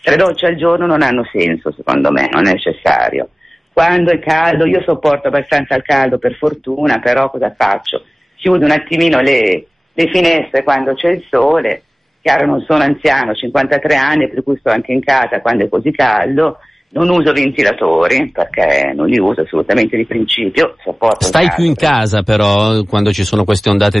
Tre docce al giorno non hanno senso, secondo me, non è necessario. Quando è caldo, io sopporto abbastanza il caldo per fortuna, però cosa faccio? Chiudo un attimino le, le finestre quando c'è il sole, chiaro non sono anziano, 53 anni, per cui sto anche in casa quando è così caldo, non uso ventilatori perché non li uso assolutamente di principio. Stai più in casa però quando ci sono queste ondate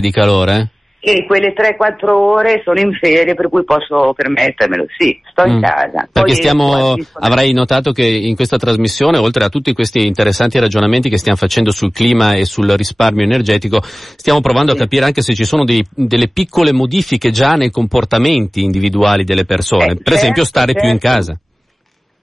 di calore? E quelle 3-4 ore sono in ferie per cui posso permettermelo, sì, sto in mm. casa. Perché stiamo, avrai notato che in questa trasmissione, oltre a tutti questi interessanti ragionamenti che stiamo facendo sul clima e sul risparmio energetico, stiamo provando sì. a capire anche se ci sono dei, delle piccole modifiche già nei comportamenti individuali delle persone, eh, per certo, esempio stare certo. più in certo. casa.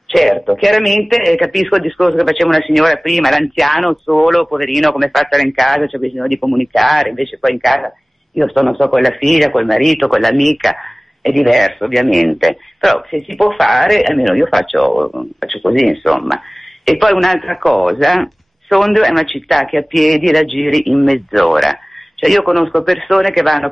Certo, chiaramente eh, capisco il discorso che faceva una signora prima, l'anziano solo, poverino, come fa a stare in casa, c'è bisogno di comunicare, invece poi in casa io sto, non so, con la figlia, col marito, con l'amica, è diverso ovviamente, però se si può fare, almeno io faccio, faccio così insomma. E poi un'altra cosa, Sondrio è una città che a piedi la giri in mezz'ora, cioè io conosco persone che vanno a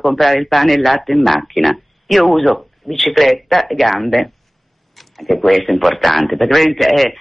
comprare il pane e il latte in macchina, io uso bicicletta e gambe anche questo è importante, perché veramente è,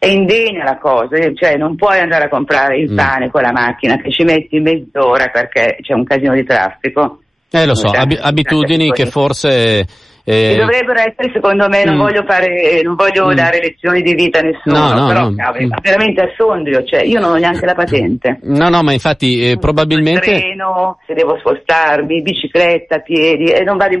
è indegna la cosa, cioè non puoi andare a comprare il mm. pane con la macchina che ci metti mezz'ora perché c'è un casino di traffico. Eh lo so, ab- abitudini che forse eh, dovrebbero essere, secondo me, non mm. voglio, fare, non voglio mm. dare lezioni di vita a nessuno, no, no, però no. Cavolo, mm. veramente a Sondrio, cioè io non ho neanche la patente. No, no, ma infatti eh, probabilmente... Treno, se devo spostarmi, bicicletta, piedi, e non vado in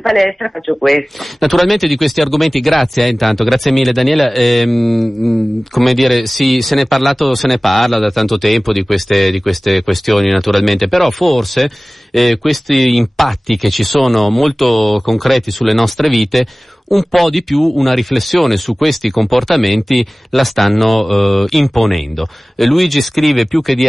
palestra, faccio questo. Naturalmente di questi argomenti, grazie eh, intanto, grazie mille Daniela. Ehm, come dire, sì, se ne è parlato, se ne parla da tanto tempo di queste, di queste questioni naturalmente, però forse eh, questi impatti che ci sono molto concreti sulle nostre vite un po' di più una riflessione su questi comportamenti la stanno eh, imponendo. E Luigi scrive più che di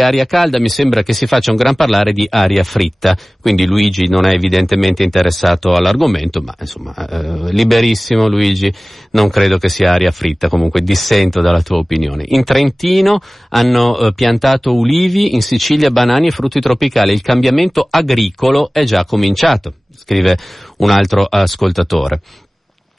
aria calda mi sembra che si faccia un gran parlare di aria fritta, quindi Luigi non è evidentemente interessato all'argomento, ma insomma eh, liberissimo Luigi, non credo che sia aria fritta, comunque dissento dalla tua opinione. In Trentino hanno eh, piantato ulivi, in Sicilia banani e frutti tropicali, il cambiamento agricolo è già cominciato, scrive un altro ascoltatore.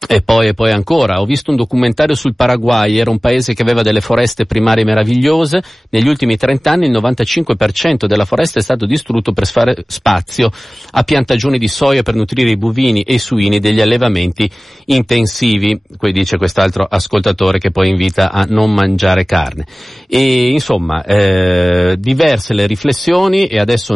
E poi, e poi ancora, ho visto un documentario sul Paraguay, era un paese che aveva delle foreste primarie meravigliose, negli ultimi 30 anni il 95% della foresta è stato distrutto per fare spazio a piantagioni di soia per nutrire i bovini e i suini degli allevamenti intensivi, qui dice quest'altro ascoltatore che poi invita a non mangiare carne. E insomma, eh, diverse le riflessioni e adesso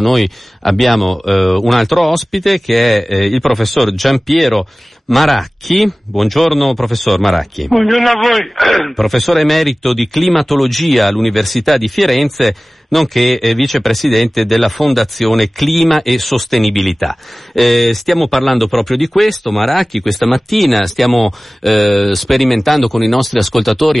noi abbiamo eh, un altro ospite che è eh, il professor Giampiero Maracchi. Buongiorno professor Maracchi. Buongiorno a voi. Professore emerito di climatologia all'Università di Firenze, nonché eh, vicepresidente della Fondazione Clima e Sostenibilità. Eh, stiamo parlando proprio di questo, Maracchi, questa mattina, stiamo eh, sperimentando con i nostri ascoltatori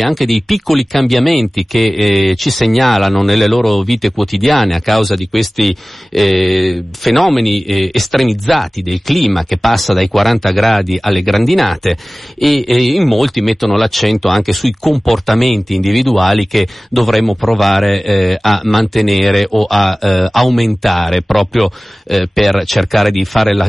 anche dei piccoli cambiamenti che eh, ci segnalano nelle loro vite quotidiane a causa di questi eh, fenomeni eh, estremizzati del clima che passa dai 40 gradi alle grandinate e, e in molti mettono l'accento anche sui comportamenti individuali che dovremmo provare a mantenere mantenere o a eh, aumentare proprio eh, per cercare di fare la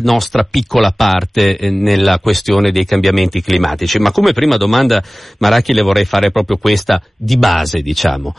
nostra piccola parte eh, nella questione dei cambiamenti climatici. Ma come prima domanda, Maracchi, le vorrei fare proprio questa di base, diciamo.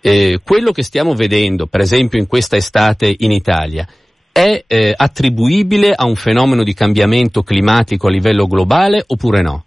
Eh, quello che stiamo vedendo, per esempio, in questa estate in Italia, è eh, attribuibile a un fenomeno di cambiamento climatico a livello globale oppure no?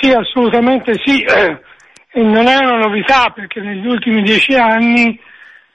Sì, assolutamente sì. Eh, e non è una novità perché negli ultimi dieci anni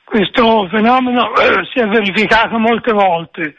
questo fenomeno si è verificato molte volte.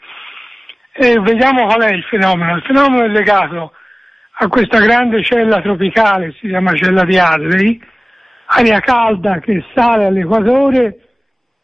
E vediamo qual è il fenomeno. Il fenomeno è legato a questa grande cella tropicale, si chiama cella di Hadley, aria calda che sale all'equatore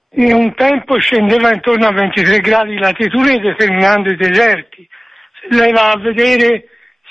e un tempo scendeva intorno a 23 gradi di latitudine determinando i deserti. Se lei va a vedere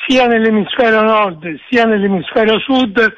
sia nell'emisfero nord sia nell'emisfero sud,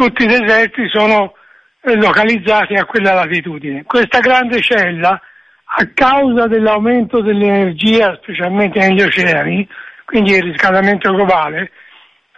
tutti i deserti sono localizzati a quella latitudine. Questa grande cella, a causa dell'aumento dell'energia, specialmente negli oceani, quindi il riscaldamento globale,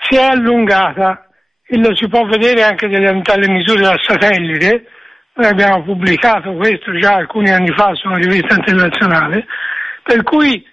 si è allungata e lo si può vedere anche dalle misure da satellite. Noi abbiamo pubblicato questo già alcuni anni fa su una rivista internazionale, per cui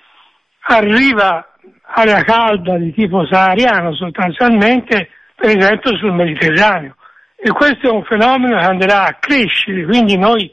arriva aria calda di tipo sahariano sostanzialmente, per esempio sul Mediterraneo. E questo è un fenomeno che andrà a crescere, quindi noi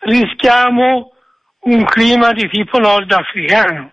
rischiamo un clima di tipo nordafricano.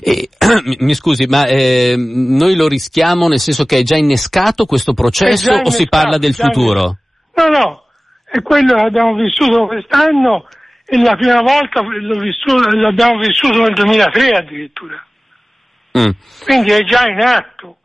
E, mi scusi, ma eh, noi lo rischiamo nel senso che è già innescato questo processo innescato, o si parla del futuro? No, no, è quello che abbiamo vissuto quest'anno e la prima volta vissuto, l'abbiamo vissuto nel 2003 addirittura. Mm. Quindi è già in atto,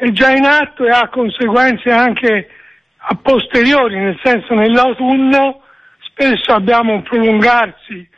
è già in atto e ha conseguenze anche a posteriori, nel senso nell'autunno spesso abbiamo un prolungarsi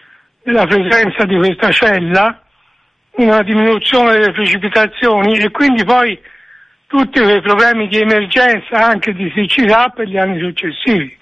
della presenza di questa cella, una diminuzione delle precipitazioni e quindi poi tutti quei problemi di emergenza anche di siccità per gli anni successivi.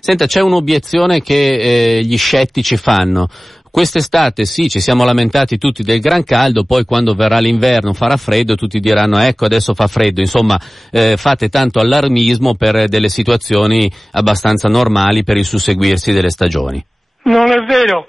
Senta, c'è un'obiezione che eh, gli scettici fanno. Quest'estate sì, ci siamo lamentati tutti del gran caldo, poi quando verrà l'inverno farà freddo, tutti diranno ecco adesso fa freddo, insomma eh, fate tanto allarmismo per delle situazioni abbastanza normali per il susseguirsi delle stagioni. Non è vero,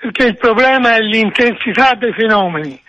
perché il problema è l'intensità dei fenomeni.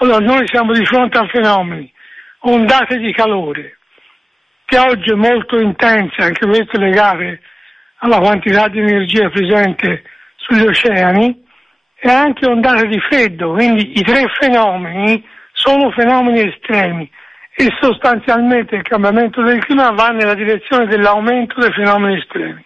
Allora noi siamo di fronte a fenomeni, ondate di calore, è molto intensa, anche queste legate alla quantità di energia presente sugli oceani, e anche ondate di freddo, quindi i tre fenomeni sono fenomeni estremi e sostanzialmente il cambiamento del clima va nella direzione dell'aumento dei fenomeni estremi.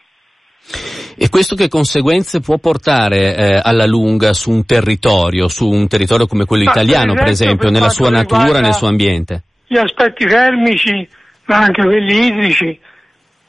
E questo che conseguenze può portare eh, alla lunga su un territorio, su un territorio come quello ma italiano per esempio, per esempio per nella sua natura, nel suo ambiente? Gli aspetti termici, ma anche quelli idrici,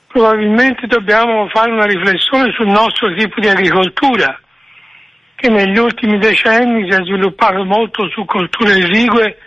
probabilmente dobbiamo fare una riflessione sul nostro tipo di agricoltura che negli ultimi decenni si è sviluppato molto su colture esigue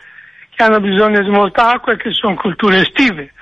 che hanno bisogno di molta acqua e che sono colture estive,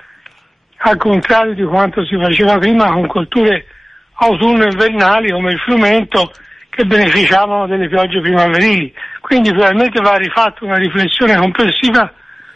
al contrario di quanto si faceva prima con colture autunno-invernali come il frumento che beneficiavano delle piogge primaverili. Quindi probabilmente va rifatta una riflessione complessiva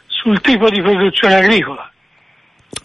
sul tipo di produzione agricola.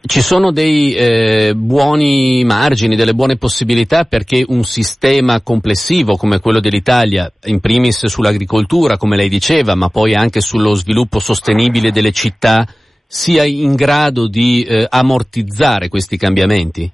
Ci sono dei eh, buoni margini, delle buone possibilità perché un sistema complessivo come quello dell'Italia, in primis sull'agricoltura, come lei diceva, ma poi anche sullo sviluppo sostenibile delle città, sia in grado di eh, ammortizzare questi cambiamenti?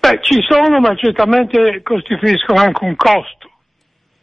Beh, ci sono, ma certamente costituiscono anche un costo.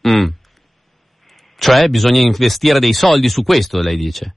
Mm. Cioè bisogna investire dei soldi su questo, lei dice?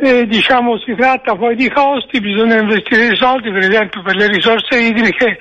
Eh, diciamo si tratta poi di costi, bisogna investire i soldi, per esempio per le risorse idriche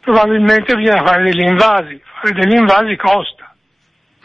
probabilmente bisogna fare degli invasi, fare degli invasi costa.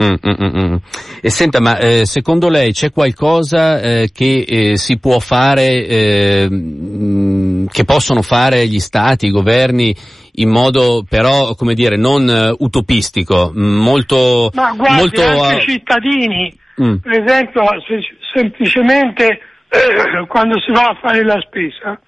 Mm, mm, mm. mm. E senta, ma eh, secondo lei c'è qualcosa eh, che eh, si può fare, eh, mm, che possono fare gli stati, i governi, in modo però, come dire, non uh, utopistico, molto... Ma guardi, molto, anche i cittadini, per esempio, se, semplicemente eh, quando si va a fare la spesa,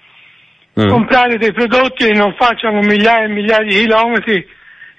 mm. comprare dei prodotti che non facciano migliaia e migliaia di chilometri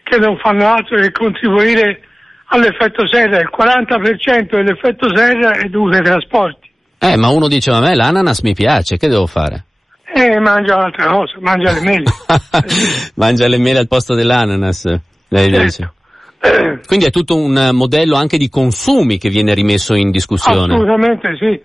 che non fanno altro che contribuire all'effetto serra. Il 40% dell'effetto serra è dovuto ai trasporti. Eh, ma uno dice, a me l'ananas mi piace, che devo fare? Eh, mangia un'altra cosa, mangia le mele. mangia le mele al posto dell'ananas, lei certo. dice. Quindi è tutto un modello anche di consumi che viene rimesso in discussione. Assolutamente sì.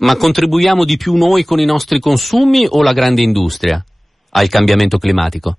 Ma contribuiamo di più noi con i nostri consumi o la grande industria al cambiamento climatico?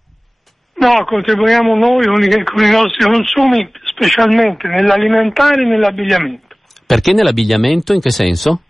No, contribuiamo noi con i nostri consumi, specialmente nell'alimentare e nell'abbigliamento. Perché nell'abbigliamento? In che senso?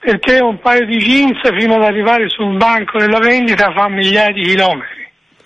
Perché un paio di jeans fino ad arrivare sul banco della vendita fa migliaia di chilometri.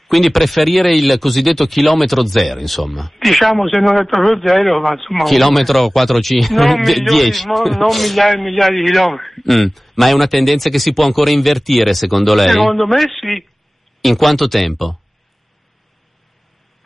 Quindi preferire il cosiddetto chilometro zero, insomma. Diciamo se non è proprio zero, ma insomma... Chilometro 4, 5, non 10. Non, non migliaia e migliaia di chilometri. Mm. Ma è una tendenza che si può ancora invertire, secondo lei? Secondo me sì. In quanto tempo?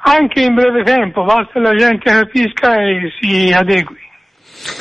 Anche in breve tempo, basta che la gente capisca e si adegui.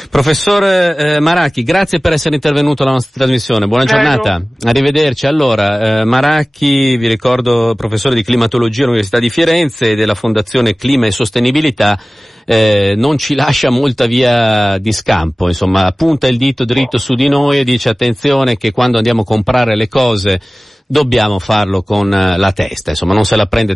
Professor eh, Maracchi, grazie per essere intervenuto alla nostra trasmissione. Buona Prego. giornata. Arrivederci. Allora, eh, Maracchi, vi ricordo, professore di climatologia all'Università di Firenze e della Fondazione Clima e Sostenibilità, eh, non ci lascia molta via di scampo, insomma, punta il dito dritto su di noi e dice attenzione che quando andiamo a comprare le cose dobbiamo farlo con eh, la testa, insomma, non se la prende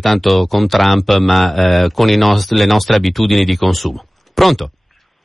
tanto con Trump, ma eh, con nost- le nostre abitudini di consumo. Pronto?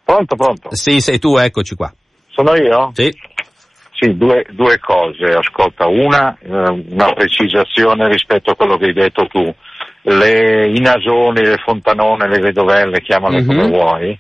Pronto, pronto. Sì, sei tu, eccoci qua. Sono io? Sì. Sì, due, due cose. Ascolta, una, eh, una precisazione rispetto a quello che hai detto tu. Le, I nasoni, le fontanone, le vedovelle, chiamale Mhm. come vuoi,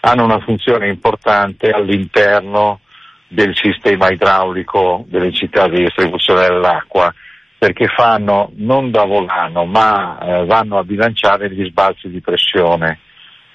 hanno una funzione importante all'interno del sistema idraulico delle città di distribuzione dell'acqua perché fanno non da volano ma eh, vanno a bilanciare gli sbalzi di pressione.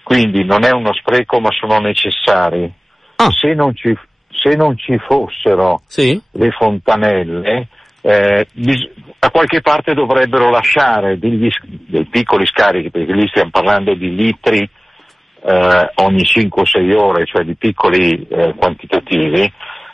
Quindi non è uno spreco ma sono necessari. Ah. Se, non ci, se non ci fossero Sì? le fontanelle, eh, a qualche parte dovrebbero lasciare degli, dei piccoli scarichi, perché lì stiamo parlando di litri eh, ogni 5 o 6 ore, cioè di piccoli eh, quantitativi,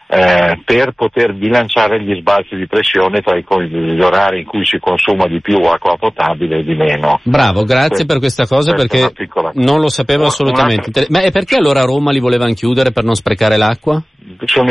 eh, per poter bilanciare gli sbalzi di pressione tra i, gli orari in cui si consuma di più acqua potabile e di meno. Bravo, grazie Questo- per questa cosa perché una piccola non lo sapevo Una- assolutamente. un'altra- Ma e perché allora a Roma li volevano chiudere per non sprecare l'acqua?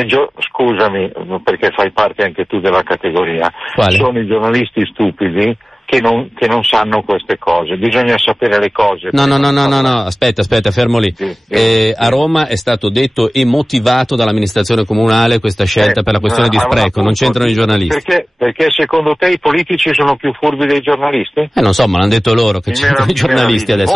Gio- scusami, perché fai parte anche tu della categoria. Quale? Sono i giornalisti stupidi che non, che non sanno queste cose. Bisogna sapere le cose. No, no, no, no, no, no, aspetta, aspetta, fermo lì. Sì, sì, Eh, sì. a Roma è stato detto e motivato dall'amministrazione comunale questa scelta Eh, per la questione di ah, spreco, non appunto, c'entrano i giornalisti. Perché, perché secondo te i politici sono più furbi dei giornalisti? Eh, non so, ma l'hanno detto loro che Mi c'entrano i giornalisti adesso.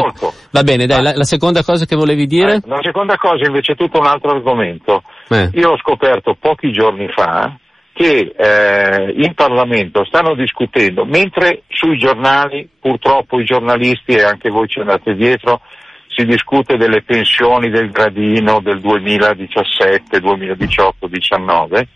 molto. Va bene, dai, Ah. la, la seconda cosa che volevi dire? Eh, la seconda cosa invece è tutto un altro argomento. Eh. Io ho scoperto pochi giorni fa che eh, in Parlamento stanno discutendo, mentre sui giornali, purtroppo i giornalisti e anche voi ci andate dietro, si discute delle pensioni del gradino del 2017, 2018, 2019,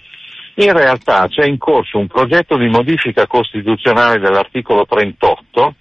in realtà c'è in corso un progetto di modifica costituzionale dell'articolo 38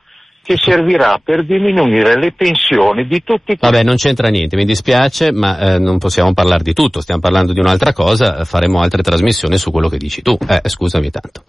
che servirà per diminuire le pensioni di tutti Vabbè, non c'entra niente, mi dispiace, ma eh, non possiamo parlare di tutto, stiamo parlando di un'altra cosa, eh, faremo altre trasmissioni su quello che dici tu. Eh, scusami tanto.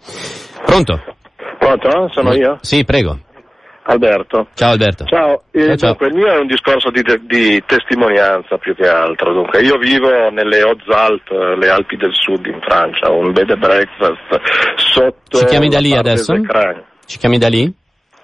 Pronto? Pronto? Sono io? Sì, prego. Alberto. Ciao Alberto. Ciao, Eh, Ciao, ciao. dunque il mio è un discorso di, di testimonianza più che altro. Dunque, io vivo nelle Hautes-Alpes, eh, le Alpi del Sud in Francia, un bed and breakfast sotto. Ci chiami da lì adesso? Ci chiami da lì?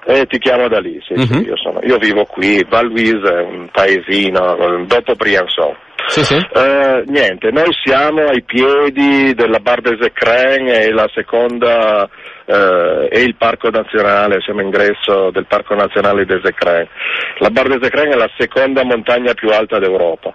Eh, ti chiamo da lì, sì, sì, Mhm. io, sono- io vivo qui, Val Louise è un paesino, dopo Briançon. Sì, sì. Eh, niente, noi siamo ai piedi della Bar des Écrins e la seconda eh, e il Parco Nazionale, siamo ingresso del Parco Nazionale des Écrins. La Bar des Écrins è la seconda montagna più alta d'Europa.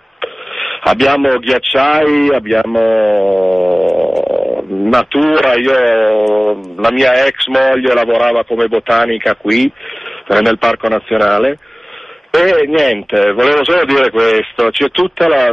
Abbiamo ghiacciai, abbiamo natura, io, la mia ex moglie lavorava come botanica qui, eh, nel Parco Nazionale. E niente, volevo solo dire questo, c'è tutta la,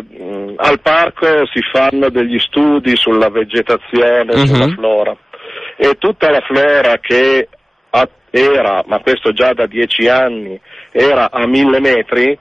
al parco si fanno degli studi sulla vegetazione, Mhm. sulla flora e tutta la flora che era, ma questo già da dieci anni, era a mille metri,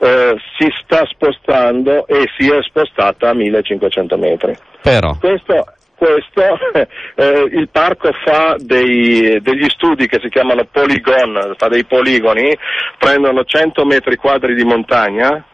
eh, si sta spostando e si è spostata a 1500 metri. Però. Questo, questo eh, il parco fa dei- degli studi che si chiamano polygon, fa dei poligoni, prendono 100 metri quadri di montagna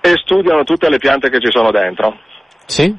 e studiano tutte le piante che ci sono dentro. Sì?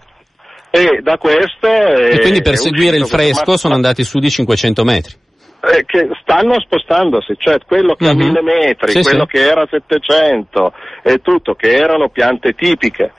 E da questo... E quindi per è seguire il questo- fresco sono andati su di 500 metri. Eh, che stanno spostandosi, cioè quello che a Mhm. 1000 metri, Sì, quello sì. che era a 700 e tutto, che erano piante tipiche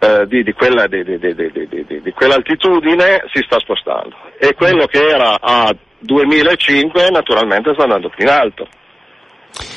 eh, di, di quella- di- di- di- di- di- di- di quell'altitudine, si sta spostando. E quello che era a 2005 naturalmente sta andando più in alto.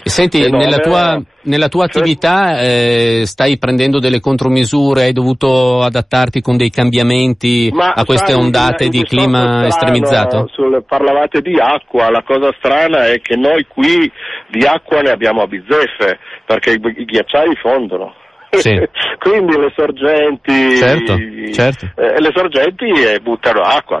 E Senti, Eh no, nella, eh, tua, nella tua cioè- attività eh, stai prendendo delle contromisure, hai dovuto adattarti con dei cambiamenti Ma a queste sai, ondate il- di il discorso clima strano estremizzato? sul- parlavate di acqua, la cosa strana è che noi qui di acqua ne abbiamo a bizzeffe, perché i, i ghiacciai fondono. Sì. Quindi le sorgenti, Certo, certo. eh, le sorgenti eh, buttano acqua,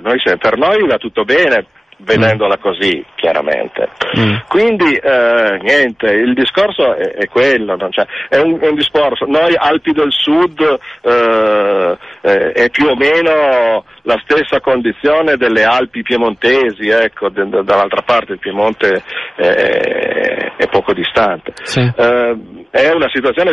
Noi per noi va tutto bene, vedendola così chiaramente. Mm. Quindi eh, niente, il discorso è, è quello, non c'è- è, un, è un discorso. Noi Alpi del Sud eh, eh, è più o meno la stessa condizione delle Alpi piemontesi, ecco, de- de- dall'altra parte il Piemonte è, è poco distante. Sì. Eh, è una situazione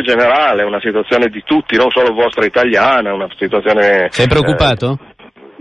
generale, una situazione di tutti, non solo vostra italiana, una situazione... Sei preoccupato?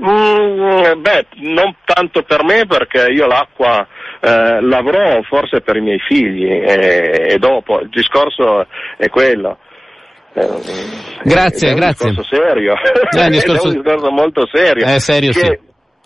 Mm, beh, non tanto per me perché io l'acqua eh, l'avrò forse per i miei figli e, e dopo, il discorso è quello. grazie, è grazie. un discorso serio, è un discorso, è un discorso molto serio. È serio, che, sì.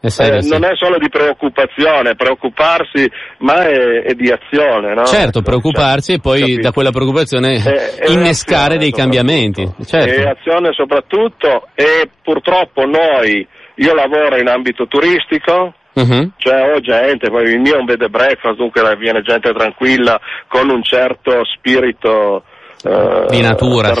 È serio, eh, sì. Non è solo di preoccupazione, preoccuparsi, ma è, è di azione, no? Certo, preoccuparsi e poi capito. da quella preoccupazione È- innescare dei cambiamenti. E Certo. azione soprattutto e purtroppo noi, io lavoro in ambito turistico, Mhm. cioè ho gente, poi il mio è un bed and breakfast, dunque viene gente tranquilla con un certo spirito eh, Di natura, per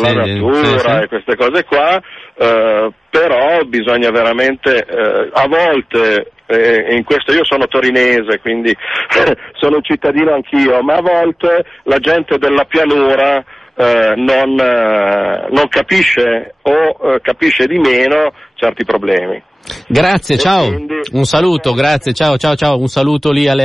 la sì, di- natura sì, sì. e queste cose qua, eh, però bisogna veramente eh, a volte eh, in questo io sono torinese, quindi sono un cittadino anch'io, ma a volte la gente della pianura eh, non, eh, non capisce o eh, capisce di meno certi problemi. Grazie, E ciao. quindi- Un saluto, grazie, ciao, ciao, ciao. Un saluto lì alle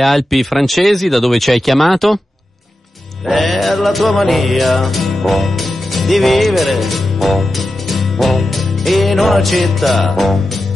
Alpi francesi, da dove ci hai chiamato? È la tua mania di vivere in una città.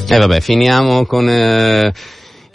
E vabbè, finiamo con eh,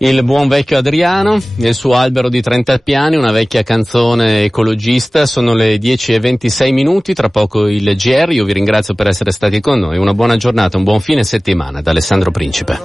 il buon vecchio Adriano il suo albero di 30 piani, una vecchia canzone ecologista. Sono le 10 e 26 minuti, tra poco il GR. Io vi ringrazio per essere stati con noi. Una buona giornata, un buon fine settimana da Alessandro Principe.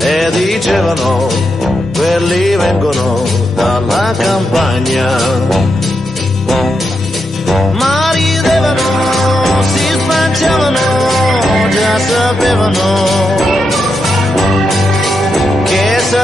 E dicevano, quelli vengono dalla campagna. Ma ridevano, si spacciavano, già sapevano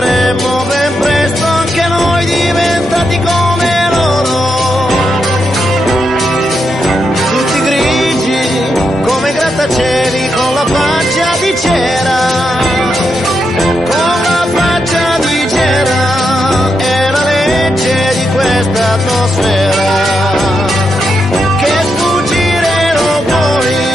che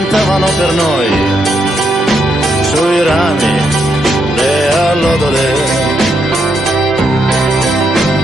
cantavano per noi sui rami le allodole.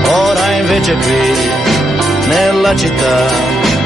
Ora invece qui nella città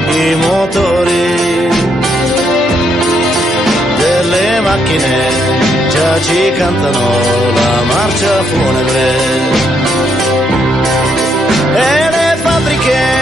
i motori delle macchine già ci cantano la marcia funebre e le fabbriche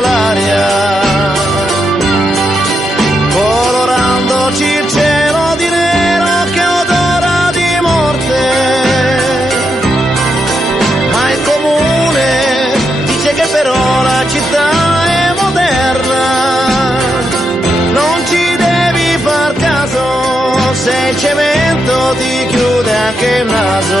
anche naso.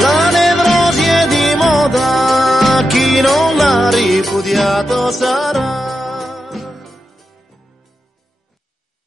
La nevrosi è di moda, chi non l'ha ripudiato sarà.